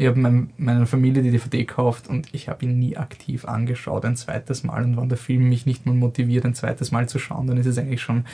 ich habe mein, meiner Familie die DVD gekauft und ich habe ihn nie aktiv angeschaut ein zweites Mal. Und wenn der Film mich nicht mal motiviert, ein zweites Mal zu schauen, dann ist es eigentlich schon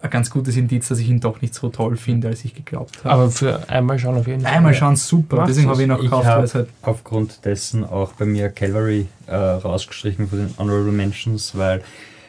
ein ganz gutes Indiz, dass ich ihn doch nicht so toll finde, als ich geglaubt habe. Aber für einmal schauen auf jeden Fall. Einmal schauen super, deswegen habe ich ihn noch gekauft. Ich habe halt aufgrund dessen auch bei mir Calvary äh, rausgestrichen von den Honorable Mentions, weil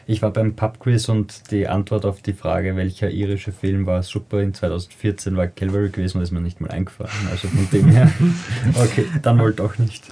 ich war beim Pubquiz und die Antwort auf die Frage, welcher irische Film war super in 2014, war Calvary gewesen und ist mir nicht mal eingefallen. Also von dem her, okay, dann wohl doch nicht.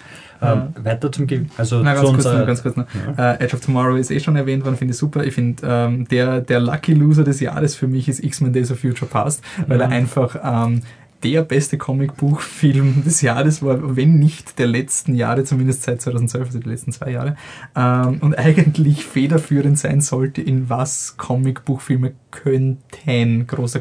Ähm, weiter zum Ge also Nein, ganz, kurz noch, ganz kurz noch. Ja. Uh, Edge of Tomorrow ist eh schon erwähnt worden, finde ich super. Ich finde, ähm, der, der Lucky Loser des Jahres für mich ist X-Men Days of Future Past, weil mhm. er einfach ähm, der beste Comicbuchfilm des Jahres war, wenn nicht der letzten Jahre, zumindest seit 2012, also die letzten zwei Jahre, ähm, und eigentlich federführend sein sollte, in was Comicbuchfilme könnten, großer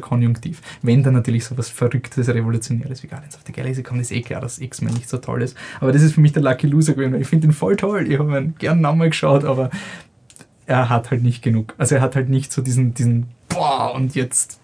Konjunktiv. Wenn dann natürlich so was Verrücktes, Revolutionäres wie Guardians of the Galaxy kommt, ist eh klar, dass X-Men nicht so toll ist. Aber das ist für mich der Lucky Loser gewesen, ich finde ihn voll toll, ich habe ihn gern nochmal geschaut, aber er hat halt nicht genug. Also er hat halt nicht so diesen, diesen Boah, und jetzt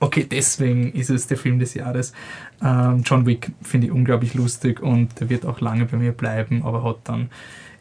okay, deswegen ist es der Film des Jahres. Ähm, John Wick finde ich unglaublich lustig und der wird auch lange bei mir bleiben, aber hat dann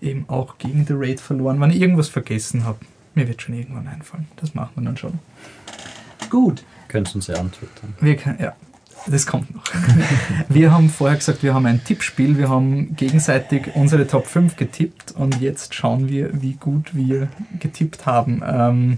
eben auch gegen The Raid verloren. Wenn ich irgendwas vergessen habe, mir wird schon irgendwann einfallen. Das machen wir dann schon. Gut. Können Sie uns ja antworten. Wir können, ja. Das kommt noch. wir haben vorher gesagt, wir haben ein Tippspiel. Wir haben gegenseitig unsere Top 5 getippt und jetzt schauen wir, wie gut wir getippt haben. Ähm,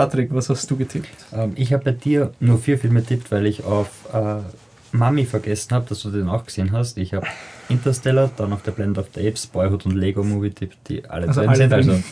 Patrick, was hast du getippt? Ähm, ich habe bei dir nur vier Filme getippt, weil ich auf äh, Mami vergessen habe, dass du den auch gesehen hast. Ich habe Interstellar, dann noch der Blend of the Apes, Boyhood und Lego Movie tippt, die alle also drin alle sind. Also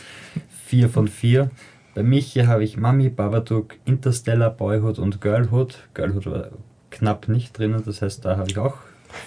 vier von vier. Bei mich hier habe ich Mami, Babadook, Interstellar, Boyhood und Girlhood. Girlhood war knapp nicht drinnen, das heißt, da habe ich auch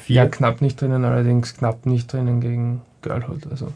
vier. Ja, knapp nicht drinnen, allerdings knapp nicht drinnen gegen Girlhood. Also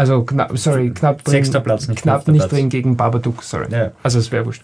also knapp, sorry, knapp drin. Sechster Platz, nicht Knapp nicht Platz. drin gegen Babadook, sorry. Ja. Also es wäre wurscht.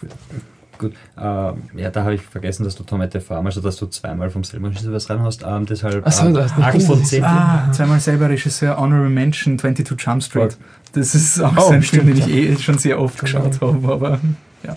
Gut, ähm, ja, da habe ich vergessen, dass du Tomate Farm, also dass du zweimal vom selben Regisseur was rein hast. Ähm, deshalb Ach so, ähm, du hast nicht 8 von gewusst. 10. Ah, zweimal selber Regisseur, Honorable Mention, 22 Jump Street. Das ist auch Oh, so ein Film, den ich eh schon sehr oft Genau. geschaut habe, aber ja.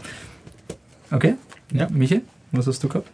Okay, ja, Michi, was hast du gehabt?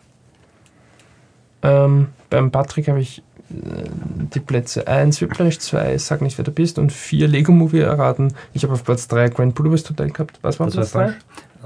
Ähm, beim Patrick habe ich die Plätze 1 Whiplash, 2 Sag nicht, wer du bist und 4 Lego Movie erraten. Ich habe auf Platz 3 Grand Budapest Hotel gehabt. Was war Das Platz 3? falsch.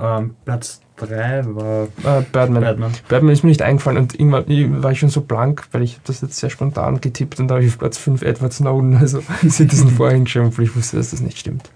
Ähm, Platz 3 war Äh, Birdman. Batman. Birdman ist mir nicht eingefallen und irgendwann war ich schon so blank, weil ich das jetzt sehr spontan getippt und da habe ich auf Platz 5 Edward Snowden, also Citizen vorhin geschrieben, obwohl ich wusste, dass das nicht stimmt.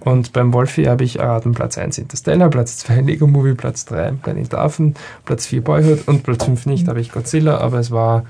Und beim Wolfi habe ich erraten Platz 1 Interstellar, Platz 2 Lego Movie, Platz 3 Planet Affen, Platz 4 Boyhood und Platz 5 nicht, habe ich Godzilla, aber es war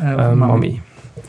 äh, Mommy.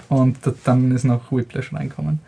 Und d- dann ist noch Whiplash reinkommen.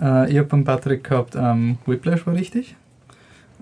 Äh, ich habe beim Patrick gehabt, ähm, Whiplash war richtig.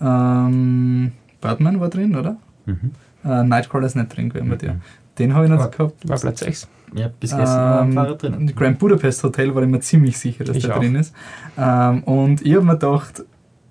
Ähm, Batman war drin, oder? Mhm. Äh, Nightcrawler ist nicht drin gewesen bei dir. Mhm. Den habe ich noch Ah, gehabt. War Platz 6. Ja, bis gestern Ähm, war er drin. Grand Budapest Hotel war ich mir ziemlich sicher, dass Ich der auch. drin ist. Ähm, und ich habe mir gedacht,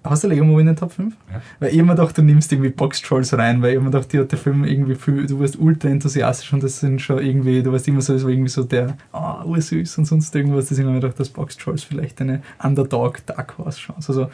hast du Lego Movie in den Top 5? Ja. Weil ich mir gedacht, du nimmst irgendwie Box Trolls rein, weil ich gedacht, die hat der Film irgendwie viel, du warst ultra enthusiastisch und das sind schon irgendwie, du warst immer so, das war irgendwie so der, ah, ursüß und sonst irgendwas. Deswegen habe ich mir gedacht, dass Box Trolls vielleicht eine Underdog Dark Horse Chance. Also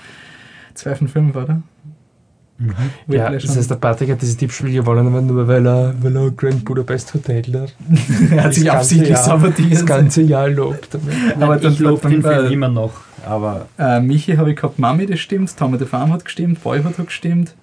2 von 5, oder? Mhm. Ja, das heißt, der Patrick hat dieses Tippspiel gewonnen, aber nur weil er, weil er Grand Budapest Hotel da er hat sich absichtlich sabotiert. das ganze Jahr lobt. Aber dann ich bleibt den Film immer noch, aber Äh, Michi habe ich gehabt, Mami, das stimmt, Tommy the Farm hat gestimmt, Boyhood hat gestimmt,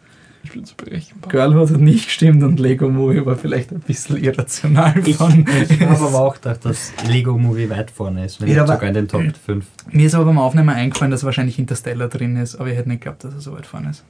Ich bin so berechenbar. Girlhood hat nicht gestimmt und Lego Movie war vielleicht ein bisschen irrational ich, von. ich habe aber auch gedacht, dass Lego Movie weit vorne ist, wenn Ja, nicht sogar in den Top 5. Mir ist aber beim Aufnehmen eingefallen, dass wahrscheinlich Interstellar drin ist, aber ich hätte nicht geglaubt, dass er so weit vorne ist.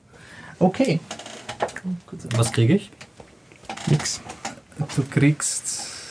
Okay. Was kriege ich? Nix. Du kriegst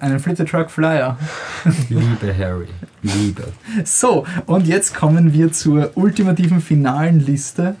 einen Flitter Truck Flyer. Liebe Harry, Liebe. So, und jetzt kommen wir zur ultimativen finalen Liste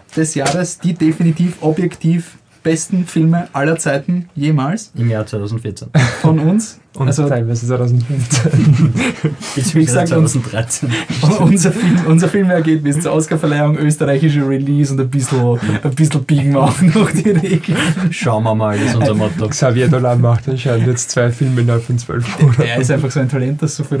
des Jahres, die definitiv objektiv besten Filme aller Zeiten jemals Im Jahr 2014. von uns. Und Also- teilweise 2015. Wie gesagt, uns- 2013. unser, Film, unser geht bis zur Oscarverleihung, österreichische Release und ein bisschen, ein bisschen biegen wir auch noch die Regeln. Schauen wir mal, ist unser Motto. Xavier Dolan macht anscheinend jetzt zwei Filme innerhalb von zwölf Monaten. Er ist einfach so ein Talent, dass so viel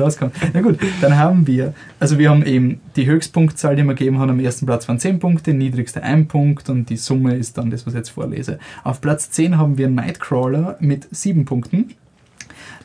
rauskommt. Na gut, dann haben wir, also wir haben eben die Höchstpunktzahl, die wir gegeben haben, am ersten Platz waren 10 Punkte, niedrigste 1 Punkt und die Summe ist dann das, was ich jetzt vorlese. Auf Platz 10 haben wir Nightcrawler mit 7 Punkten.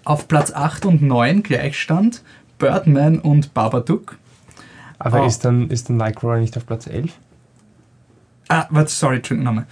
Auf Platz 8 und 9 Gleichstand Birdman und Babadook. Aber Oh. ist dann, ist dann Nightcrawler nicht auf Platz 11? Ah, warte, sorry, Entschuldigung, nochmal.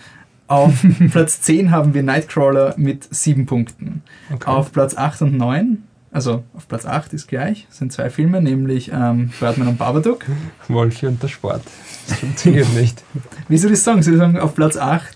Auf Platz 10 haben wir Nightcrawler mit 7 Punkten. Okay. Auf Platz 8 und 9, also auf Platz 8 ist gleich, sind zwei Filme, nämlich ähm, Birdman und Babadook. Wolfi und der Sport. Das funktioniert nicht. Wie soll ich sagen? Soll ich sagen, auf Platz 8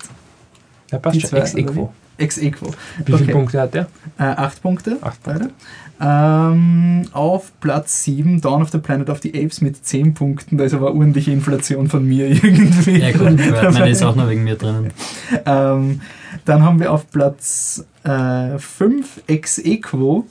Ja, passt Die schon. Ex Equo. Ex equo. Wie viele Okay. Punkte hat der? Äh, 8 Punkte. Acht beide. Punkte. Ähm, auf Platz 7 Dawn of the Planet of the Apes mit 10 Punkten. Da ist aber ordentliche Inflation von mir irgendwie. Ja gut, Birdman ist auch nur wegen mir drinnen. Ähm, dann haben wir auf Platz 5 Ex Equo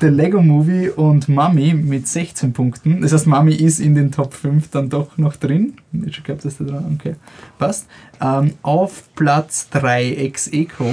The Lego Movie und Mummy mit 16 Punkten. Das heißt, Mummy ist in den Top 5 dann doch noch drin. Ich glaube, dass der dran. Okay, passt. Ähm, auf Platz 3 Ex Equo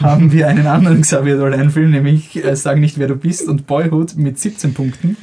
haben wir einen anderen Xavier Dolan-Film, nämlich äh, Sag nicht, wer du bist und Boyhood mit 17 Punkten.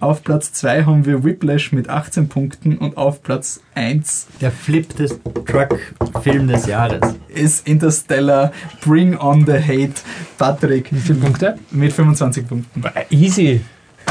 Auf Platz 2 haben wir Whiplash mit 18 Punkten und auf Platz 1 Der Flip des Truck-Film des Jahres. ist Interstellar Bring on the Hate Patrick Wie viele Punkte? mit 25 Punkten. Easy.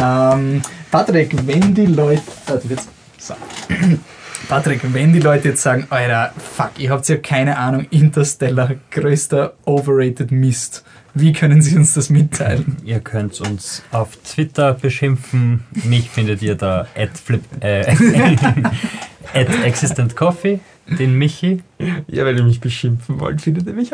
Ähm, Patrick, wenn die Leute. Warte, jetzt. So. Patrick, wenn die Leute jetzt sagen, Alter, fuck, ihr habt ja keine Ahnung, Interstellar, größter overrated Mist. Wie können Sie uns das mitteilen? Ihr könnt uns auf Twitter beschimpfen. Mich findet ihr da at, flip, äh, at Existent Coffee, den Michi. Ja, wenn ihr mich beschimpfen wollt, findet ihr mich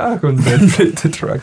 auch und Flip the Truck.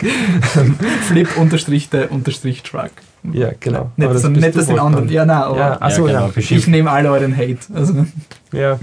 Flip unterstrich der unterstrich Truck. Ja, genau. Nicht, das bist nicht das den anderen. Ja, nein, aber Ja, achso, genau, ja. ich nehme alle euren Hate. Also, Ja,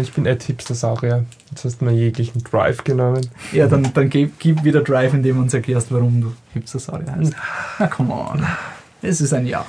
ich bin Ed Hipster-Saurier. Jetzt hast du mal jeglichen Drive genommen. ja, dann, dann gib, gib wieder Drive, indem du uns erklärst, warum du Hipster-Saurier heißt. Na, come on. Es ist ein Ja.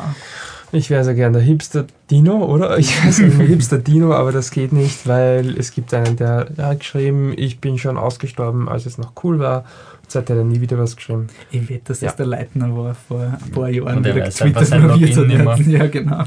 Ich wäre sehr gern der Hipster Dino, oder? Ich wäre gern Hipster Dino, aber das geht nicht, weil es gibt einen, der, hat geschrieben, ich bin schon ausgestorben, als es noch cool war. Und seitdem hat er nie wieder was geschrieben. Ich wette, dass Ja. das der Leitner war vor ein paar Jahren, der getwittert hat. Ja, genau.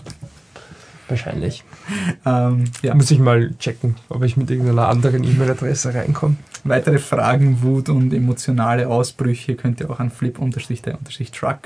Wahrscheinlich. Ähm, ja. Muss ich mal checken, ob ich mit irgendeiner anderen E-Mail-Adresse reinkomme. Weitere Fragen, Wut und emotionale Ausbrüche könnt ihr auch an flip-der-truck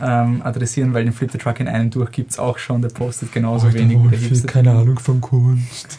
ähm, adressieren, weil den Flip the Truck in einem durch gibt es auch schon, der postet genauso wenig wie der Hipster. keine Ahnung von Kunst.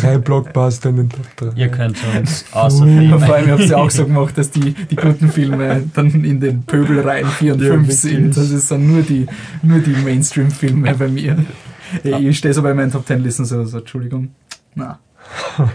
Drei Blockbuster in den Top 3. Ihr könnt uns außer Aber Filme vor allem, ich habe es ja auch so gemacht, dass die, die guten Filme dann in den Pöbelreihen 4 und Ja, 5 wirklich. sind. Das ist dann nur die, nur die Mainstream-Filme bei mir. Ich stehe so bei meinen Top 10 Listen so, so Entschuldigung, na,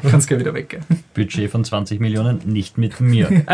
kannst gleich wieder weggehen. Budget von 20 Millionen, nicht mit mir.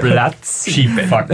Platz. Fuck.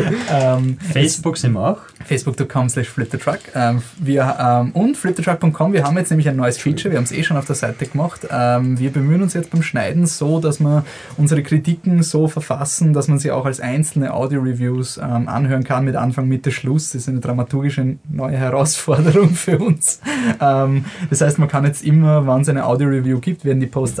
Ähm, Facebook sind wir auch. facebook.com slash flipthetruck ähm, wir, ähm, und flipthetruck.com, wir haben jetzt nämlich ein neues Feature, wir haben es eh schon auf der Seite gemacht. Ähm, wir bemühen uns jetzt beim Schneiden so, dass wir unsere Kritiken so verfassen, dass man sie auch als einzelne Audio-Reviews ähm, anhören kann mit Anfang, Mitte, Schluss. Das ist eine dramaturgische neue Herausforderung für uns. Ähm, das heißt, man kann jetzt immer, wenn es eine Audio-Review gibt, werden die Posts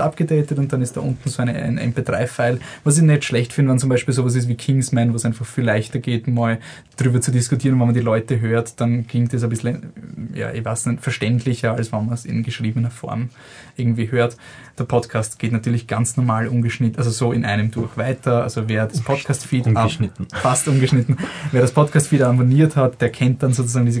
abgedatet und dann ist da unten so eine, ein MP3-File, was ich nicht schlecht finde, wenn zum Beispiel sowas ist wie Kingsman, wo es einfach viel leichter geht, mal drüber zu diskutieren, wenn man die Leute hört, dann klingt das ein bisschen, ja, ich weiß nicht, verständlicher, als wenn man es in geschriebener Form irgendwie hört. Der Podcast geht natürlich ganz normal ungeschnitten, also so in einem durch weiter. Also wer das Podcast-Feed ab- Ungeschnitten. fast ungeschnitten. Wer das Podcast wieder abonniert hat, der kennt dann sozusagen diese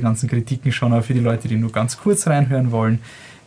ganzen Kritiken schon, aber für die Leute, die nur ganz kurz reinhören wollen,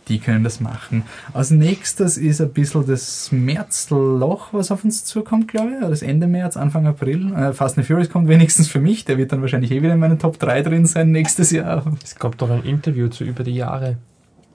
die können das machen. Als nächstes ist ein bisschen das Märzloch, was auf uns zukommt, glaube ich. Das Ende März, Anfang April. Äh, Fast and Furious kommt wenigstens für mich. Der wird dann wahrscheinlich eh wieder in meinen Top 3 drin sein nächstes Jahr. Es kommt doch ein Interview zu über die Jahre.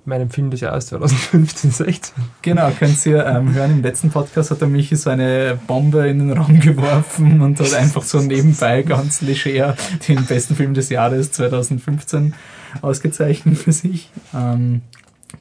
Meinem Film des Jahres 2015, 16. Genau, könnt ihr ähm, hören. Im letzten Podcast hat der Michi so eine Bombe in den Raum geworfen und hat einfach so nebenbei ganz leger den besten Film des Jahres 2015 ausgezeichnet für sich. Ähm,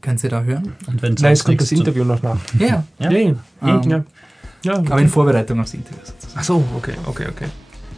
könnt ihr da hören? Und wenn Nein, es kommt das Interview noch nach. Ja. Ja. ja. Ähm, ja. ja. Aber in Vorbereitung aufs Interview sozusagen. Ach so, okay, okay, okay.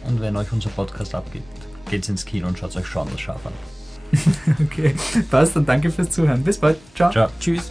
Und wenn euch unser Podcast abgibt, geht's ins Kino und schaut euch Schauen das scharf an. Okay, passt, dann danke fürs Zuhören. Bis bald. Ciao. Ciao. Tschüss.